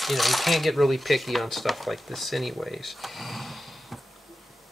You know, you can't get really picky on stuff like this anyways.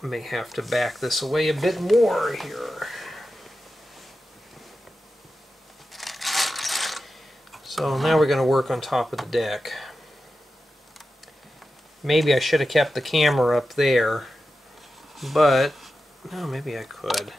May have to back this away a bit more here. So now we're going to work on top of the deck. Maybe I should have kept the camera up there, but no, maybe I could.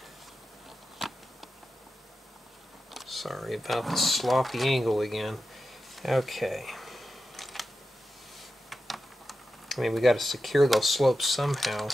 Sorry about the sloppy angle again. Okay. I mean, we got to secure those slopes somehow.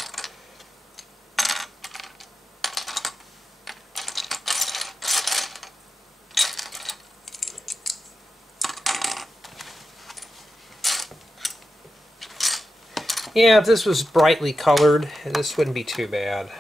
Yeah, if this was brightly colored, this wouldn't be too bad.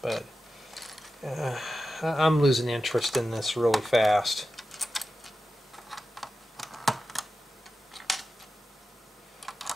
But uh, I'm losing interest in this really fast.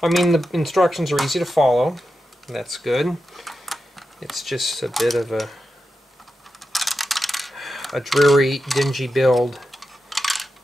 I mean, the instructions are easy to follow. That's good. It's just a bit of a a dreary, dingy build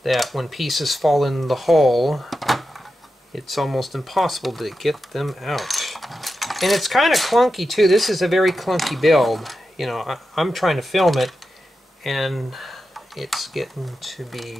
that when pieces fall in the hole, it's almost impossible to get them out. And it's kind of clunky too. This is a very clunky build. You know, I, I'm trying to film it and it's getting to be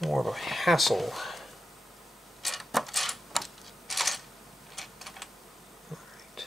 more of a hassle. Alright.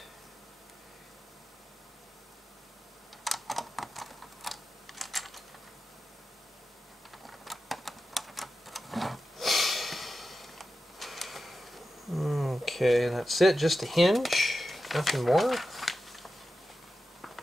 Okay, that's it. Just a hinge. Nothing more.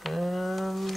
Um,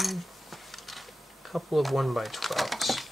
a couple of 1 by 12s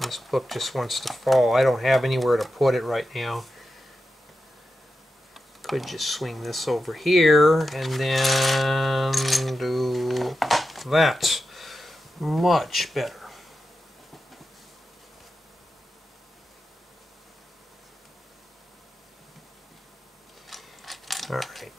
This book just wants to fall. I don't have anywhere to put it right now. Could just swing this over here and then do that. Much better. All right.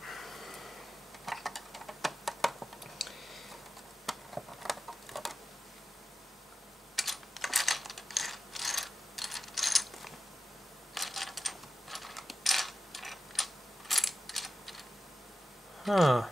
Huh.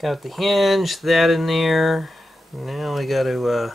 Got the hinge, that in there. We got to uh,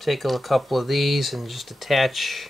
take a couple of these and just attach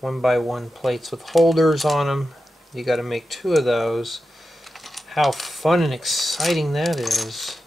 one by one plates with holders on them. You got to make two of those. How fun and exciting that is.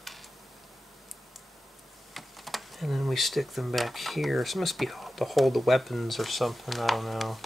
And then we stick them back here. This must be to hold the weapons or something, I don't know.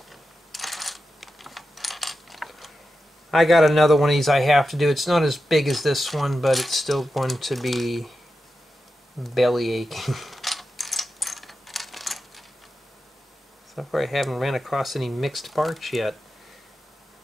I got another one of these I have to do. It's not as big as this one, but it's still going to be belly aching. so far I haven't ran across any mixed parts yet.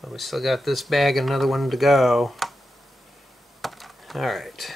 But we still got this bag and another one to go. Alright.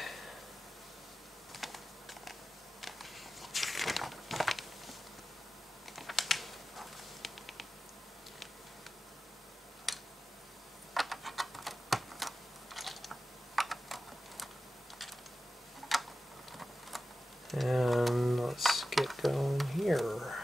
And let's get going here.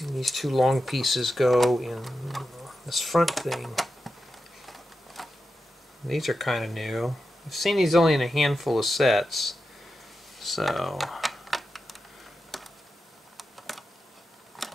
And these two long pieces go in this front thing. These are kind of new. I've seen these only in a handful of sets. So,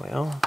well,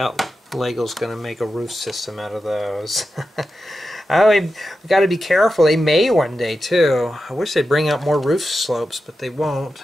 Doubt Lego's going to make a roof system out of those. oh, we got to be careful. They may one day, too. I wish they'd bring out more roof slopes, but they won't.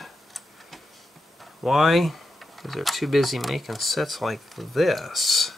Why? Because they're too busy making sets like this.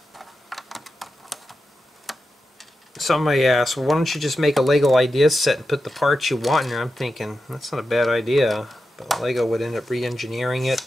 Somebody asked, well, why don't you just make a Lego Ideas set and put the parts you want in there? I'm thinking, that's not a bad idea. But Lego would end up re-engineering it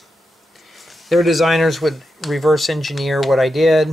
their designers would reverse engineer what I did.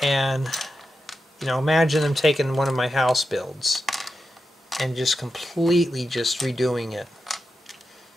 And you know imagine them taking one of my house builds and just completely just redoing it.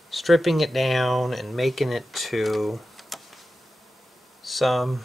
Stripping it down and making it to some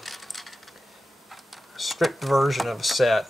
strict version of a set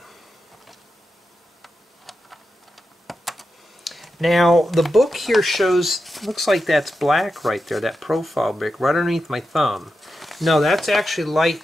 Now, the book here shows, looks like that's black right there, that profile brick, right underneath my thumb. No, that's actually light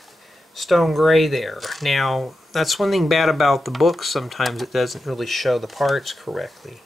stone gray there. Now, that's one thing bad about the book, sometimes it doesn't really show the parts correctly.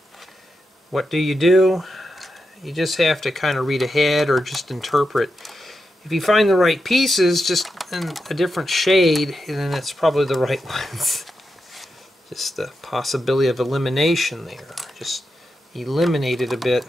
What do you do? You just have to kind of read ahead or just interpret. If you find the right pieces, just in a different shade, then it's probably the right ones. Just the possibility of elimination there. Just eliminated a bit.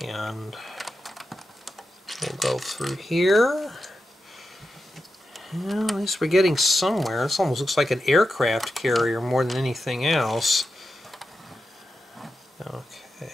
And we'll go through here. Well, at least we're getting somewhere. This almost looks like an aircraft carrier more than anything else. Okay.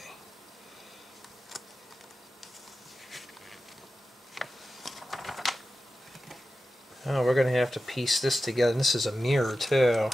Oh, we're going to have to piece this together. This is a mirror, too.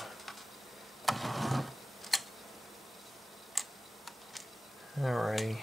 Alrighty.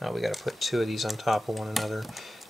Oh, we got to put two of these on top of one another.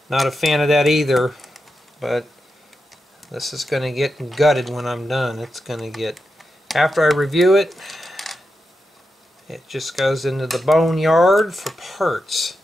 Not a fan of that either, but this is going to get gutted when I'm done. It's going to get, after I review it, it just goes into the boneyard for parts.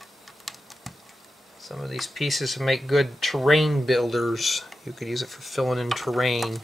Some of these pieces make good terrain builders. You could use it for filling in terrain.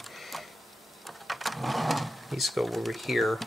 These go over here.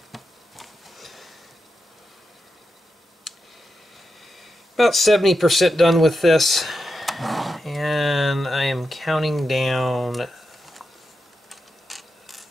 About 70% done with this. And I am counting down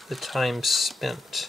the time spent.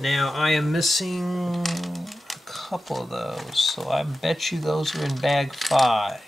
Now I am missing a couple of those, so I bet you those are in bag five.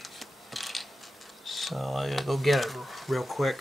So I gotta go get it real quick.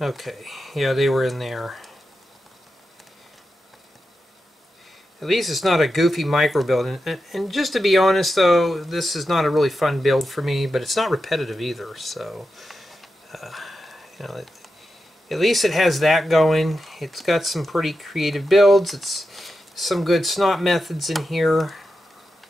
Okay, yeah, they were in there. At least it's not a goofy micro build. And, and, just to be honest, though, this is not a really fun build for me, but it's not repetitive either. So, uh, you know, it, at least it has that going. It's got some pretty creative builds. It's some good snot methods in here.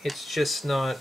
It's just not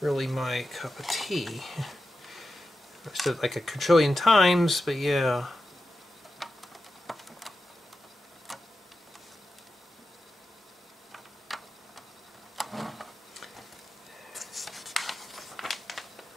really my cup of tea. I've said like a quadrillion times, but yeah.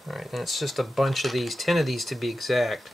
Alright, and it's just a bunch of these, 10 of these to be exact.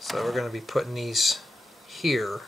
So we're going to be putting these here.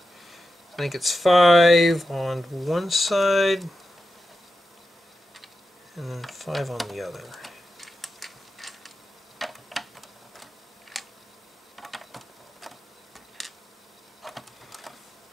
I think it's five on one side and then five on the other.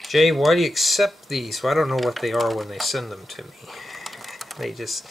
Jay, why do you accept these? Well, I don't know what they are when they send them to me. They just...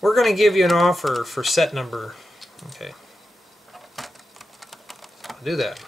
We're going to give you an offer for set number. Okay. I'll do that.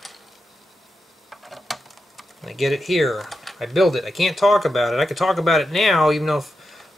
I get it here. I build it. I can't talk about it. I can talk about it now, even though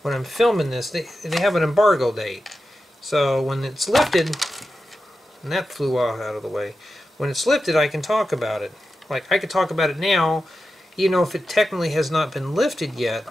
when I'm filming this, they, they have an embargo date. So when it's lifted, and that flew off out of the way, when it's lifted, I can talk about it. Like, I could talk about it now, you know, if it technically has not been lifted yet,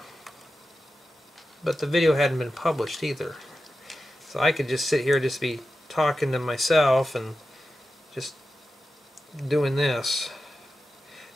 but the video hadn't been published either. So I could just sit here just be talking to myself and just doing this.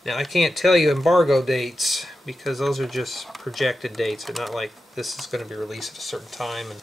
Now I can't tell you embargo dates because those are just projected dates. They're not like this is going to be released at a certain time and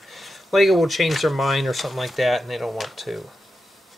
LEGO will change their mind or something like that and they don't want to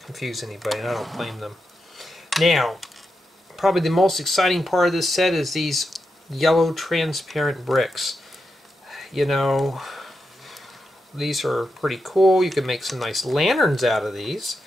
confuse anybody and I don't blame them. Now, probably the most exciting part of this set is these yellow transparent bricks. You know, these are pretty cool. You can make some nice lanterns out of these.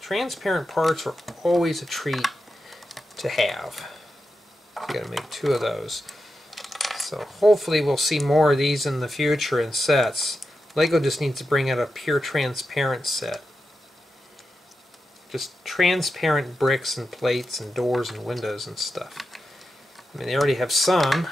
Transparent parts are always a treat to have. You gotta make two of those. So hopefully we'll see more of these in the future in sets. LEGO just needs to bring out a pure transparent set just transparent bricks and plates and doors and windows and stuff. I mean, they already have some,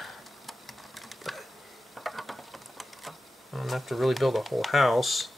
but Have to really build a whole house.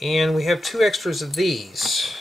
And we have two extras of these.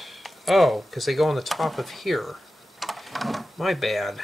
Oh, because they go on the top of here. My bad.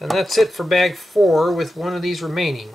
And that's it for bag four with one of these remaining.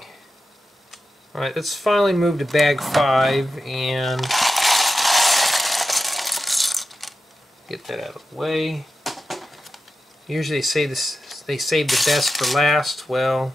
Alright, let's finally move to bag five and Get that out of the way. Usually they say this, they save the best for last. Well,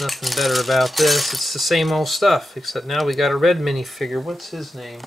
nothing better about this. It's the same old stuff, except now we got a red minifigure. What's his name?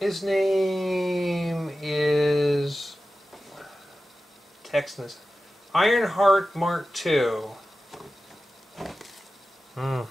His name is Texas Ironheart Mark II. Hmm.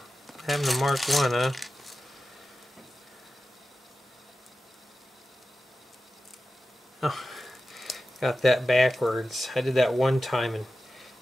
Having the Mark One, huh? Oh, got that backwards. I did that one time and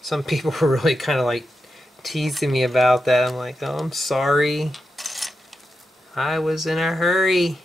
some people were really kind of like teasing me about that. I'm like, oh, I'm sorry. I was in a hurry.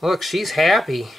Look, she's happy.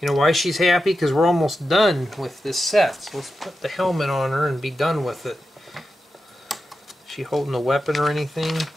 You know why she's happy? Because we're almost done with this set. So let's put the helmet on her and be done with it. She holding a weapon or anything?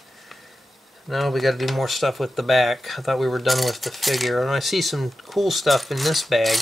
No, we got to do more stuff with the back. I thought we were done with the figure. And I see some cool stuff in this bag.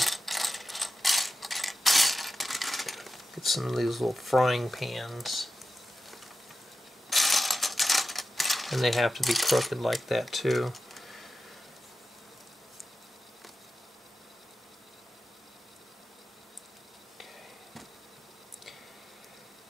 Get some of these little frying pans. And they have to be crooked like that too.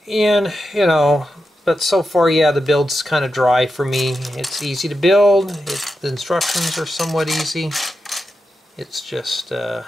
And, you know, but so far, yeah, the build's kind of dry for me. It's easy to build. It, the instructions are somewhat easy. It's just, uh,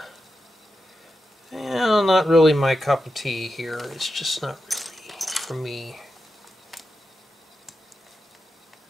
yeah, not really my cup of tea here. It's just not really for me.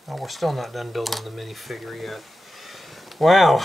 Oh, we're still not done building the minifigure yet. Wow.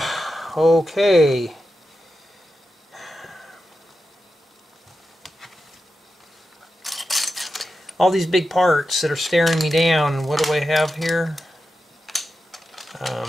Okay. all these big parts that are staring me down. What do I have here? Um,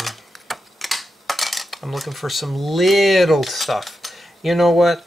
I'm looking for some little stuff. You know what?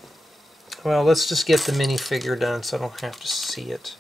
Well, let's just get the minifigure done so I don't have to see it.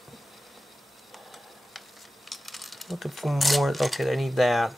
Looking for more. Okay, I need that.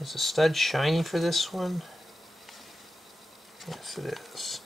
Is the stud shiny for this one? Yes, it is.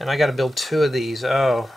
And I got to build two of these. Oh,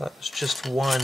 that was just one.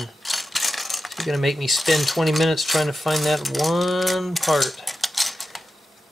You're going to make me spend 20 minutes trying to find that one part.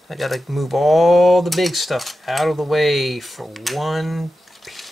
I got to move all the big stuff out of the way for one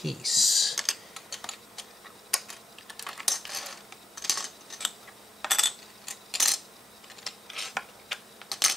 piece.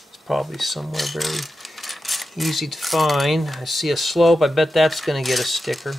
It's probably somewhere very easy to find. I see a slope. I bet that's going to get a sticker.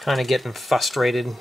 kind of getting frustrated. I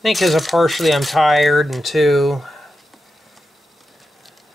think because partially I'm tired and two,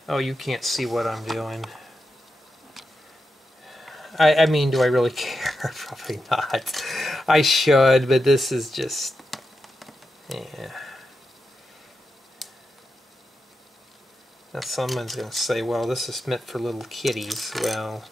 oh you can't see what I'm doing. I, I mean, do I really care? Probably not. I should, but this is just, yeah. Now someone's going to say, well, this is meant for little kitties. Well,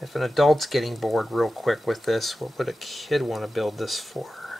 if an adult's getting bored real quick with this, what would a kid want to build this for?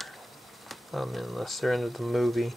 Um, unless they're into the movie.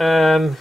Um,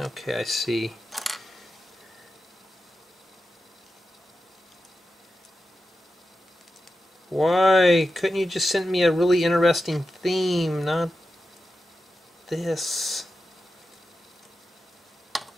okay, I see. Why couldn't you just send me a really interesting theme, not this?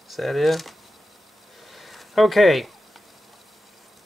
Is that it? Okay.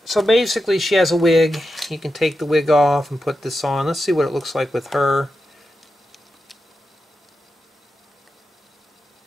So basically she has a wig. You can take the wig off and put this on. Let's see what it looks like with her.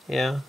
Yeah.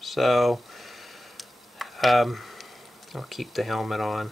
So, um, I'll keep the helmet on.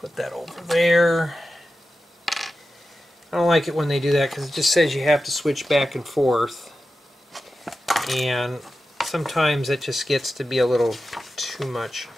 Put that over there. I don't like it when they do that because it just says you have to switch back and forth. And sometimes it just gets to be a little too much.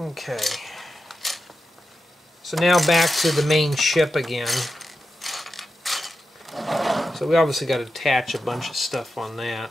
Okay. So now back to the main ship again. So we obviously got to attach a bunch of stuff on that.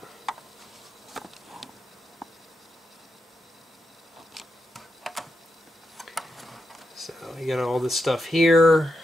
So you got all this stuff here.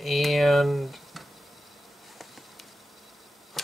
And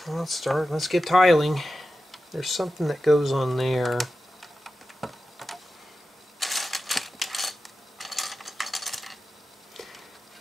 let's start. Let's get tiling. There's something that goes on there.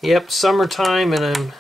Yep, summertime, and I'm,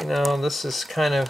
you know, this is kind of,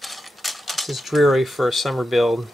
this is dreary for a summer build.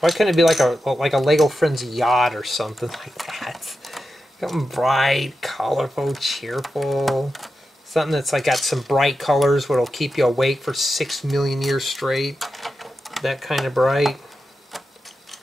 Why couldn't it be like a like a Lego Friends yacht or something like that? Something bright, colorful, cheerful. Something that's like got some bright colors what'll keep you awake for six million years straight. That kind of bright.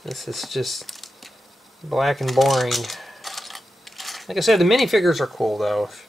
This is just black and boring. Like I said, the minifigures are cool though. If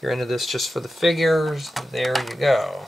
you're into this just for the figures, there you go.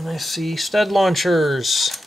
and I see stud launchers.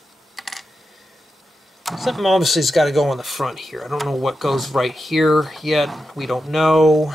Something obviously has got to go on the front here. I don't know what goes right here yet. We don't know.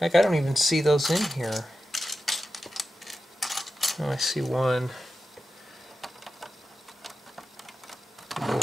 Like I don't even see those in here. Oh, I see one.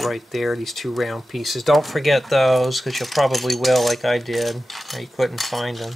Right there, these two round pieces. Don't forget those, because you'll probably will like I did. You couldn't find them.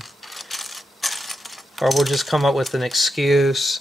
Or we'll just come up with an excuse.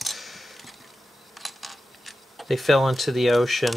They fell into the ocean.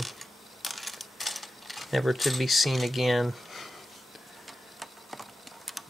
Never to be seen again.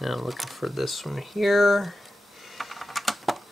Now I'm looking for this one here.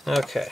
Okay.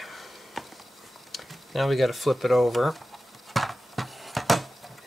Now we got to flip it over.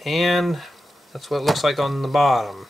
And that's what it looks like on the bottom.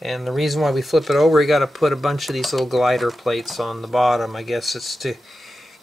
And the reason why we flip it over, you got to put a bunch of these little glider plates on the bottom. I guess it's to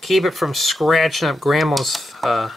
keep it from scratching up Grandma's uh,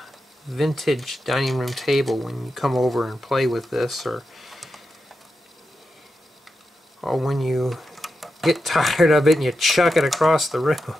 vintage dining room table when you come over and play with this, or or when you get tired of it and you chuck it across the room.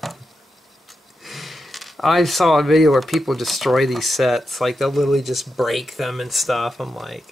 I saw a video where people destroy these sets, like they'll literally just break them and stuff. I'm like,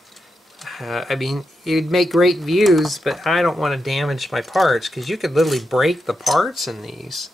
uh, I mean, you'd make great views, but I don't want to damage my parts because you could literally break the parts in these.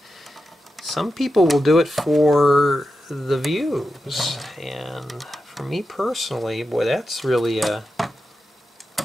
Some people will do it for the views, and for me personally, boy, that's really uh,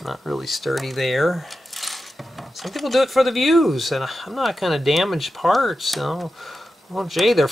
not really sturdy there. Some people do it for the views, and I'm not going to damage parts, you know. Well, Jay, they're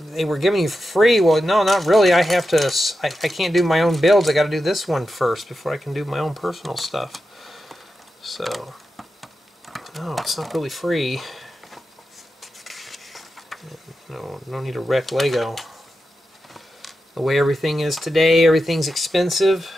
they were giving you free. Well, no, not really. I have to. I, I can't do my own builds. I got to do this one first before I can do my own personal stuff. So, no, it's not really free. No, no need to wreck Lego. The way everything is today, everything's expensive.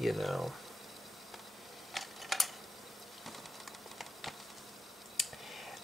You know.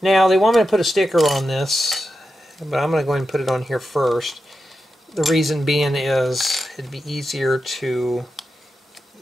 Now they want me to put a sticker on this, but I'm going to go ahead and put it on here first. The reason being is it'd be easier to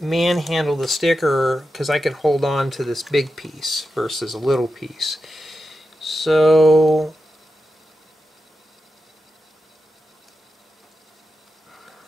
manhandle the sticker because I could hold on to this big piece versus a little piece. So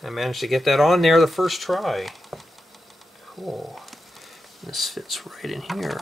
I managed to get that on there the first try. Cool. This fits right in here.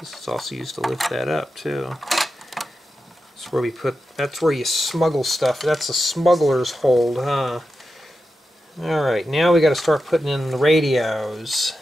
This is also used to lift that up too. That's where we put, that's where you smuggle stuff. That's a smuggler's hold, huh? Alright, now we got to start putting in the radios.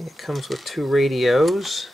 It comes with two radios.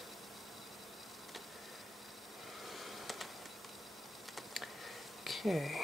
Okay.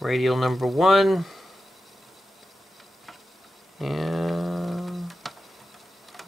Radial number one. And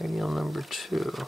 radial number two.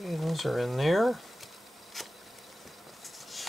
Okay, those are in there.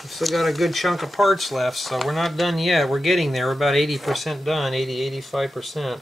We've still got a good chunk of parts left, so we're not done yet. We're getting there. We're about 80% done, 80, 85%.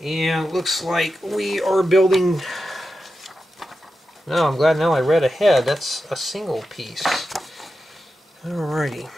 And looks like we are building... No, I'm glad now I read ahead. That's a single piece. Alrighty.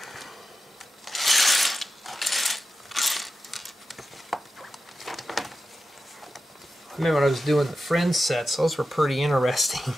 I remember when I was doing the Friends sets, those were pretty interesting.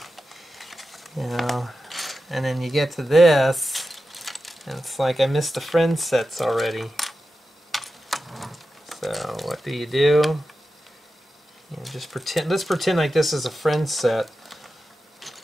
you know, and then you get to this, and it's like I missed the Friends sets already. So what do you do? You know, just pretend. Let's pretend like this is a Friends set.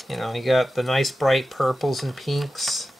You know, you got the nice bright purples and pinks.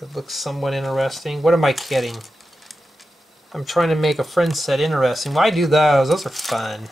It looks somewhat interesting. What am I kidding? I'm trying to make a friend set interesting. Why do those? Those are fun.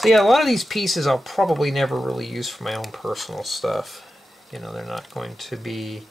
So yeah, a lot of these pieces I'll probably never really use for my own personal stuff. You know, they're not going to be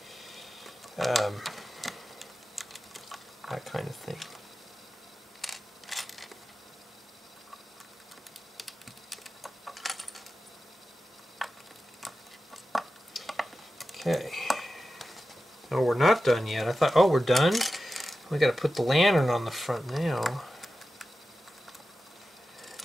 um, that kind of thing. Okay. Oh, we're not done yet. I thought, oh, we're done? We got to put the lantern on the front now.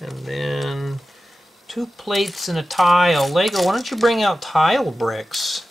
And then two plates and a tile. Lego, why don't you bring out tile bricks?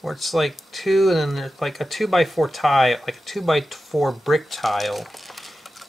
Where it's like two and then there's like a two by four tile, like a two by four brick tile.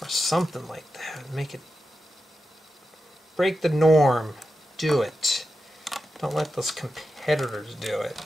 Or something like that. Make it break the norm. Do it. Don't let those competitors do it.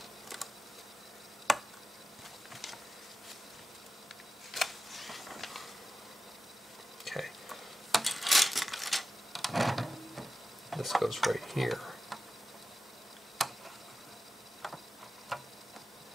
This goes right here.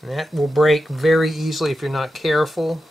And that will break very easily if you're not careful.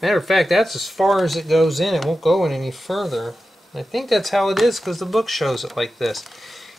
Matter of fact, that's as far as it goes in. It won't go in any further. I think that's how it is because the book shows it like this.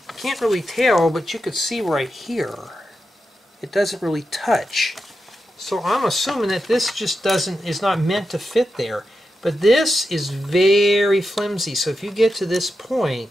You can't really tell, but you could see right here. It doesn't really touch. So I'm assuming that this just doesn't is not meant to fit there. But this is very flimsy. So if you get to this point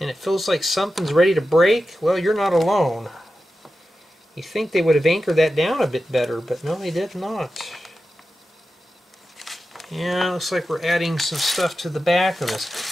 and it feels like something's ready to break, well, you're not alone. You think they would have anchored that down a bit better, but no, they did not. Yeah, looks like we're adding some stuff to the back of this.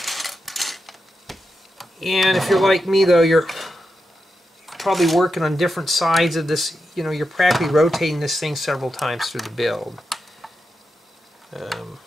And if you're like me, though, you're probably working on different sides of this. You know, you're practically rotating this thing several times through the build. Um,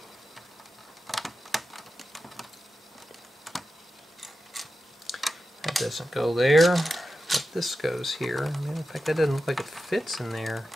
that doesn't go there, but this goes here. In fact, that doesn't look like it fits in there.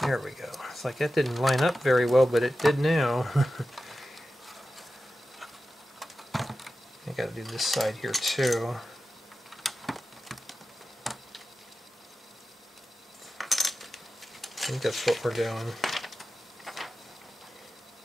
There we go. It's like that didn't line up very well, but it did now. I gotta do this side here too. I think that's what we're doing.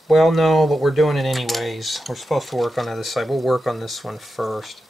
Well, no, but we're doing it anyways. We're supposed to work on the other side. We'll work on this one first.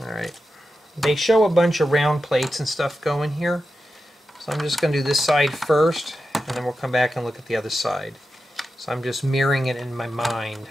Alright. They show a bunch of round plates and stuff going here. So I'm just going to do this side first, and then we'll come back and look at the other side. So I'm just mirroring it in my mind.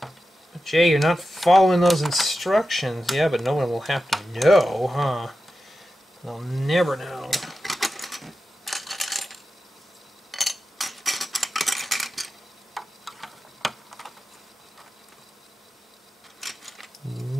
But Jay, you're not following those instructions. Yeah, but no one will have to know, huh? They'll never know.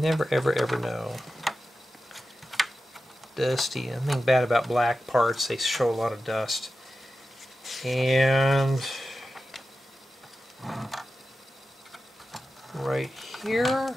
Never, ever, ever know. Dusty. Nothing bad about black parts. They show a lot of dust. And right here.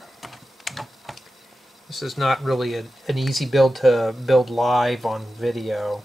This is not really a, an easy build to build live on video.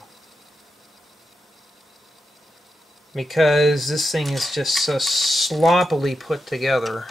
Because this thing is just so sloppily put together.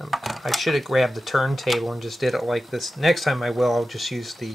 Um, I should have grabbed the turntable and just did it like this. Next time I will, I'll just use the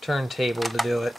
turntable to do it.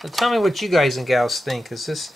So tell me what you guys and gals think. Is this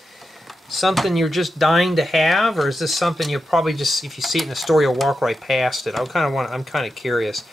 something you're just dying to have, or is this something you'll probably just, if you see it in the store, you'll walk right past it? I kind of want. I'm kind of curious.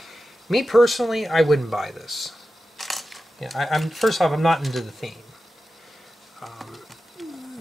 Me personally, I wouldn't buy this. Yeah, I, am first off, I'm not into the theme. Um,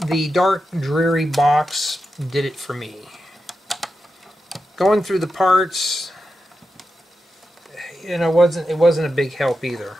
the dark, dreary box did it for me. Going through the parts, you know, wasn't it wasn't a big help either.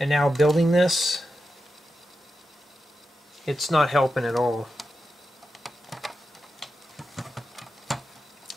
And now building this, it's not helping at all.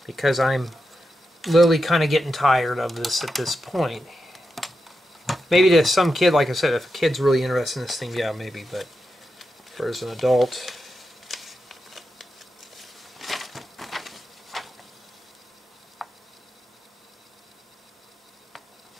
Because I'm literally kind of getting tired of this at this point. Maybe to some kid, like I said, if a kid's really interested in this thing, yeah, maybe, but as an adult,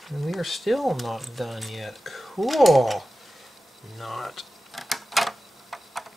And we are still not done yet. Cool. Not.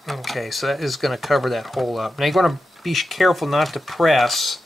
Okay, so that is going to cover that hole up. Now you're going to be careful not to press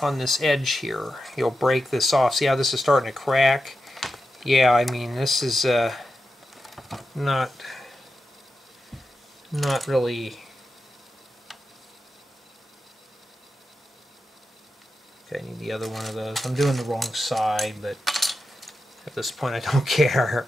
on this edge here. You'll break this off. See how this is starting to crack? Yeah, I mean, this is uh, not, not really Okay, I need the other one of those. I'm doing the wrong side, but at this point I don't care.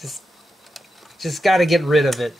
Just, just got to get rid of it.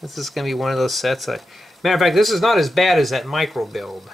This is going to be one of those sets. I, matter of fact, this is not as bad as that micro build.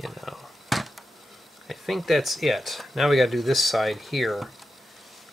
You know. I think that's it. Now we got to do this side here.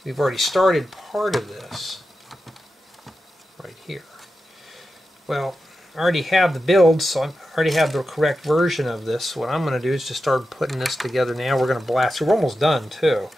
We've already started part of this right here. Well, I already have the build, so I already have the correct version of this. What I'm going to do is just start putting this together now. We're going to blast. We're almost done, too.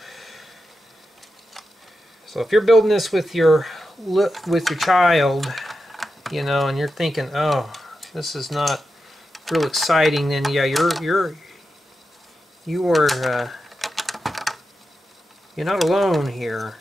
So if you're building this with your with your child, you know, and you're thinking, oh, this is not real exciting, then yeah, you're you're you are uh, you're not alone here.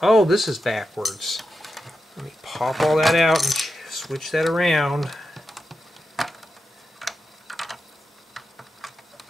Oh, this is backwards. Let me pop all that out and switch that around.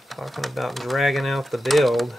Talking about dragging out the build.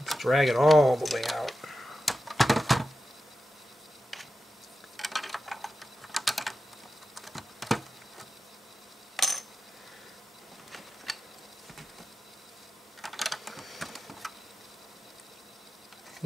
Let's drag it all the way out.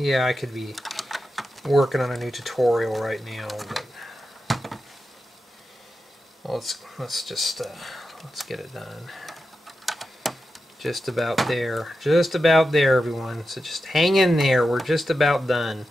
Yeah, I could be working on a new tutorial right now, but let's let's just uh, let's get it done. Just about there, just about there, everyone. So just hang in there. We're just about done.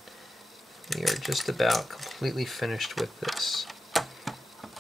We are just about completely finished with this.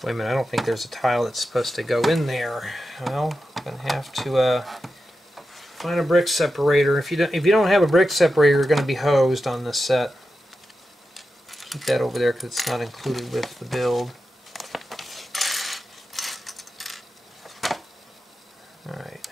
Wait a minute, I don't think there's a tile that's supposed to go in there. Well, I'm gonna have to uh, find a brick separator. If you don't, if you don't have a brick separator, you're gonna be hosed on this set. Keep that over there because it's not included with the build. All right.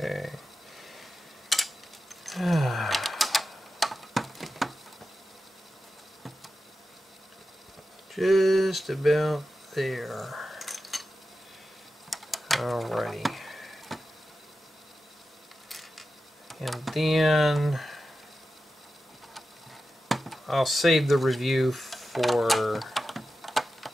Okay. Just about there. Alrighty. And then I'll save the review for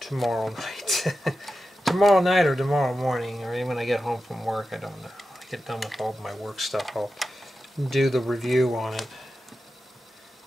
tomorrow night. tomorrow night or tomorrow morning, or even when I get home from work, I don't know. I get done with all my work stuff, I'll do the review on it.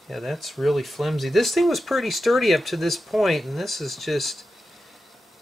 Yeah, that's really flimsy. This thing was pretty sturdy up to this point, and this is just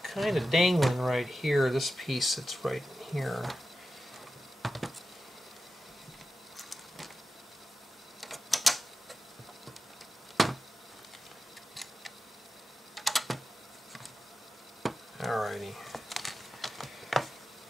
kind of dangling right here. This piece that's right here.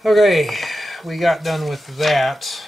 Okay, we got done with that.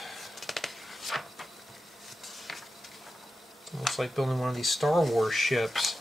Looks like building one of these Star Wars ships.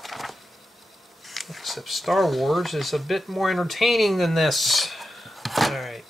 Except Star Wars is a bit more entertaining than this. Alright.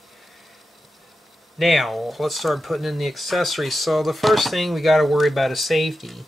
Now, let's start putting in the accessories. So the first thing we got to worry about is safety.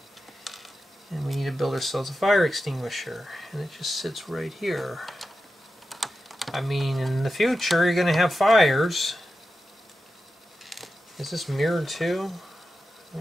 And we need to build ourselves a fire extinguisher. And it just sits right here. I mean, in the future, you're going to have fires. Is this mirrored too?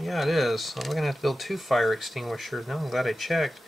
Yeah, it is. So we're going to have to build two fire extinguishers. Now I'm glad I checked.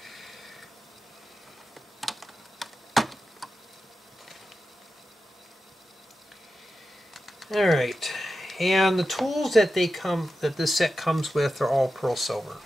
Alright. And the tools that they come that this set comes with are all pearl silver.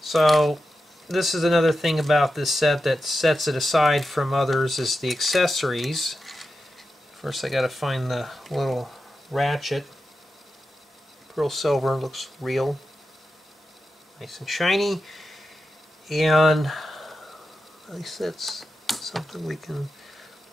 So this is another thing about this set that sets it aside from others is the accessories. First I gotta find the little ratchet. Pearl silver looks real. Nice and shiny. And at least that's something we can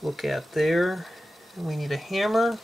look at there. And we need a hammer.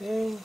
Okay.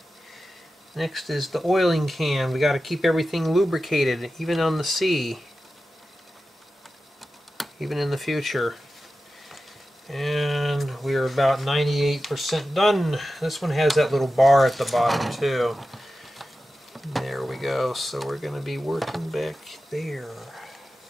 Next is the oiling can. We got to keep everything lubricated, even on the sea. Even in the future. And we're about 98% done. This one has that little bar at the bottom too. There we go. So we're going to be working back there.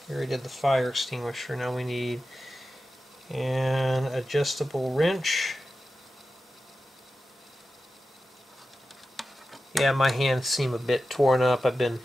We already did the fire extinguisher. Now we need an adjustable wrench. Yeah, my hands seem a bit torn up. I've been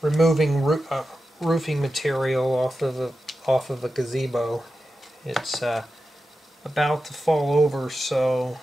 removing uh, roofing material off of a off of a gazebo. It's uh, about to fall over, so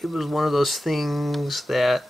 it was one of those things that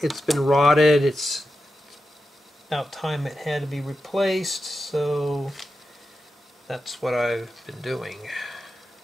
it's been rotted. It's about time it had to be replaced, so that's what I've been doing.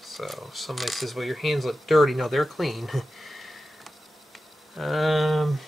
So somebody says, well, your hands look dirty. No, they're clean. Um,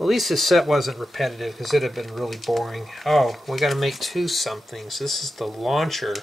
at least this set wasn't repetitive because it'd have been really boring. Oh, we got to make two somethings. This is the launcher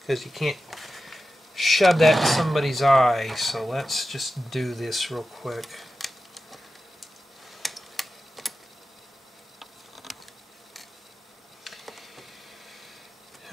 because you can't shove that in somebody's eye. So let's just do this real quick.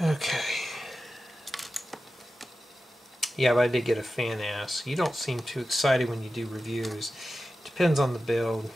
Okay. Yeah, but I did get a fan ass. You don't seem too excited when you do reviews. Depends on the build.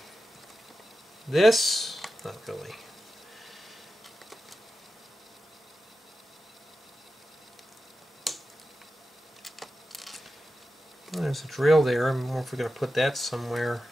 This, not really. Well, there's a drill there. I'm wondering if we're going to put that somewhere.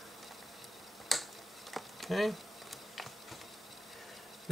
Okay.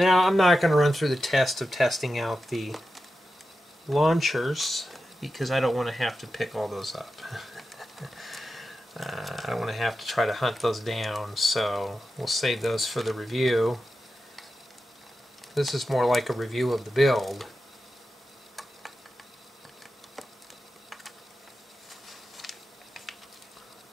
Now, I'm not going to run through the test of testing out the launchers because I don't want to have to pick all those up. uh, I don't want to have to try to hunt those down, so we'll save those for the review. This is more like a review of the build.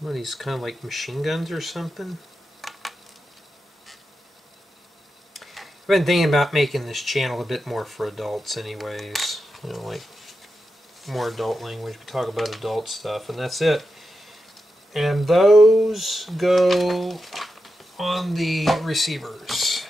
One of these kind of like machine guns or something. I've been thinking about making this channel a bit more for adults anyways. You know, like more adult language. We talk about adult stuff and that's it. And those go on the receivers.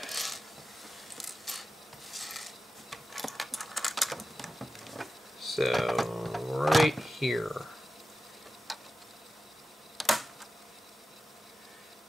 So right here.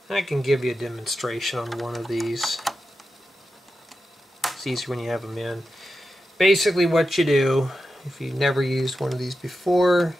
I can give you a demonstration on one of these. It's easier when you have them in. Basically what you do, if you've never used one of these before,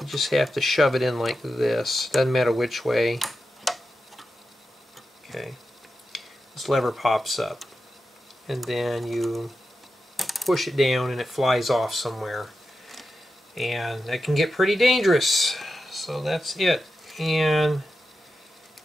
you just have to shove it in like this. Doesn't matter which way. Okay. This lever pops up. And then you push it down and it flies off somewhere. And that can get pretty dangerous. So that's it. And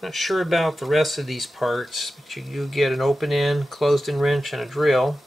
not sure about the rest of these parts, but you do get an open end, closed end wrench, and a drill.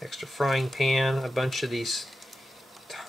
Extra frying pan, a bunch of these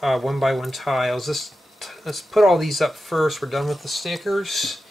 uh, one by one tiles. Let's, let's put all these up first. We're done with the stickers.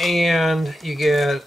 And you get a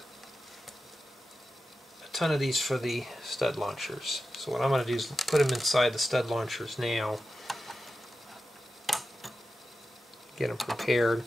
ton of these for the stud launchers. So what I'm going to do is put them inside the stud launchers now get them prepared.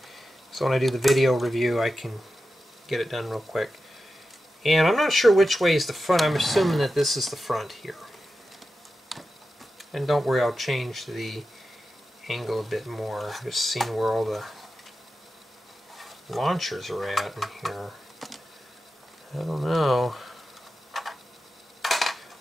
So when I do the video review, I can get it done real quick. And I'm not sure which way is the front. I'm assuming that this is the front here. And don't worry, I'll change the angle a bit more. Just seeing where all the launchers are at in here. I don't know.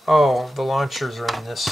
Oh, the launchers are in this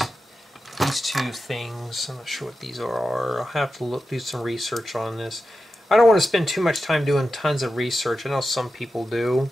these two things. I'm not sure what these are. I'll have to look do some research on this. I don't want to spend too much time doing tons of research. I know some people do.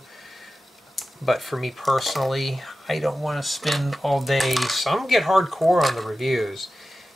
But for me personally, I don't want to spend all day. Some get hardcore on the reviews.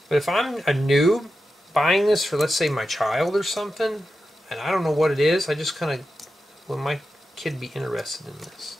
But if I'm a noob buying this for, let's say, my child or something, and I don't know what it is, I just kind of, will my kid be interested in this?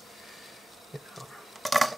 You know.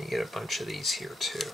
you get a bunch of these here too.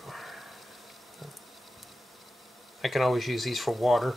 I can always use these for water.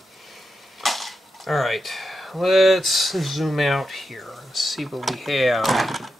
Alright, let's zoom out here and see what we have.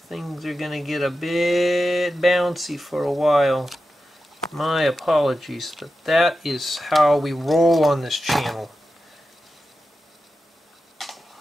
Things are going to get a bit bouncy for a while. My apologies, but that is how we roll on this channel.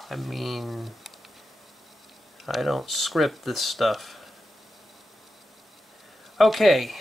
I mean, I don't script this stuff. Okay,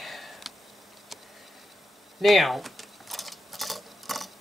now,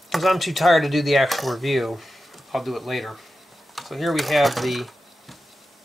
because I'm too tired to do the actual review, I'll do it later. So here we have the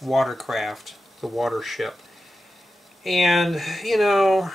watercraft, the water ship. And, you know,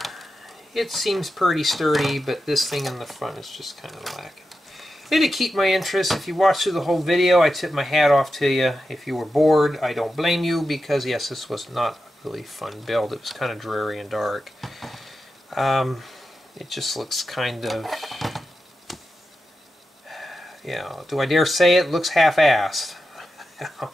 it seems pretty sturdy, but this thing in the front is just kind of lacking. It'd keep my interest. If you watch through the whole video, I tip my hat off to you. If you were bored, I don't blame you, because yes, this was not a really fun build. It was kind of dreary and dark. Um, it just looks kind of, you know, do I dare say it? Looks half-assed.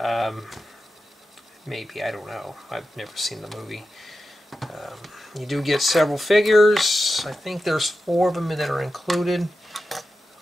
Um, maybe, I don't know. I've never seen the movie. Um, you do get several figures. I think there's four of them that are included.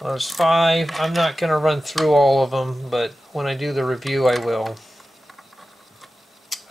Well, there's five. I'm not going to run through all of them, but when I do the review, I will.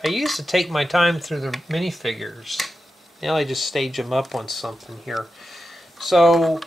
I used to take my time through the minifigures. Now I just stage them up on something here. So,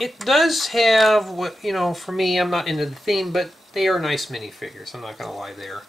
it does have, what you know, for me, I'm not into the theme, but they are nice minifigures. I'm not going to lie there.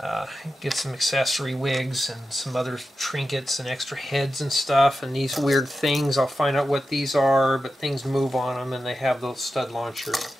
Uh, get some accessory wigs and some other trinkets and extra heads and stuff and these weird things. I'll find out what these are, but things move on them and they have those stud launchers.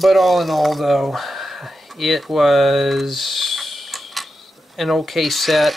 But all in all though, it was an okay set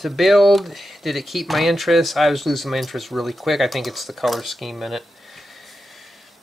to build. Did it keep my interest? I was losing my interest really quick. I think it's the color scheme in it.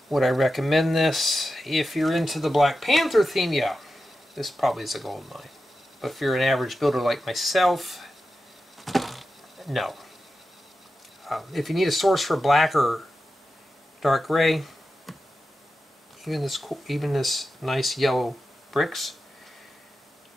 Would I recommend this? If you're into the Black Panther theme, yeah this probably is a gold mine. But if you're an average builder like myself, no. Um, if you need a source for black or dark gray, even this even this nice yellow bricks.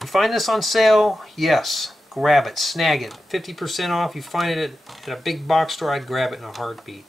You find this on sale? Yes. Grab it. Snag it. 50% off. You find it at, at a big box store, I'd grab it in a heartbeat.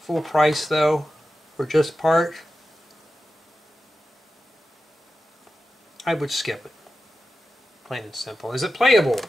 Full price though, for just part, I would skip it. Plain and simple. Is it playable?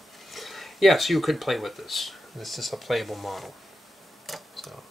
Yes, you could play with this. This is a playable model. So,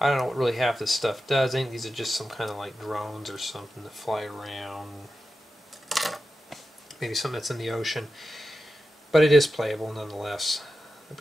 I don't know what really half this stuff does. I think these are just some kind of like drones or something that fly around. Maybe something that's in the ocean. But it is playable nonetheless.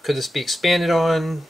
Could this be expanded on?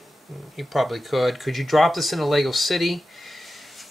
You probably could. Could you drop this in a Lego City?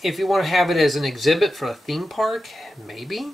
If you want to have it as an exhibit for a theme park, maybe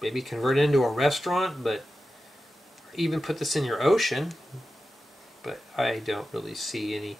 maybe convert it into a restaurant, but even put this in your ocean. But I don't really see any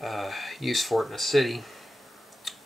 uh, use for it in a city.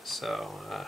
So, uh,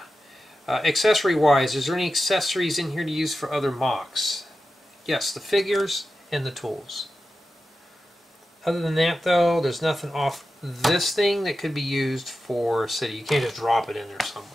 uh, accessory-wise, is there any accessories in here to use for other MOCs? Yes, the figures and the tools. Other than that, though, there's nothing off this thing that could be used for city. You can't just drop it in there somewhere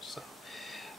So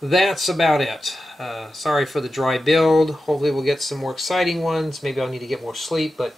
that's about it. Uh, sorry for the dry build. Hopefully we'll get some more exciting ones. Maybe I'll need to get more sleep, but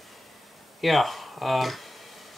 yeah, uh,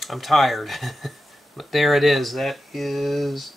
I'm tired. but there it is. That is,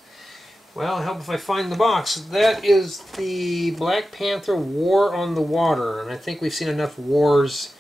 well, help if I find the box. That is the Black Panther War on the Water, and I think we've seen enough wars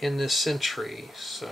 in this century, so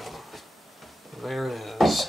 there it is.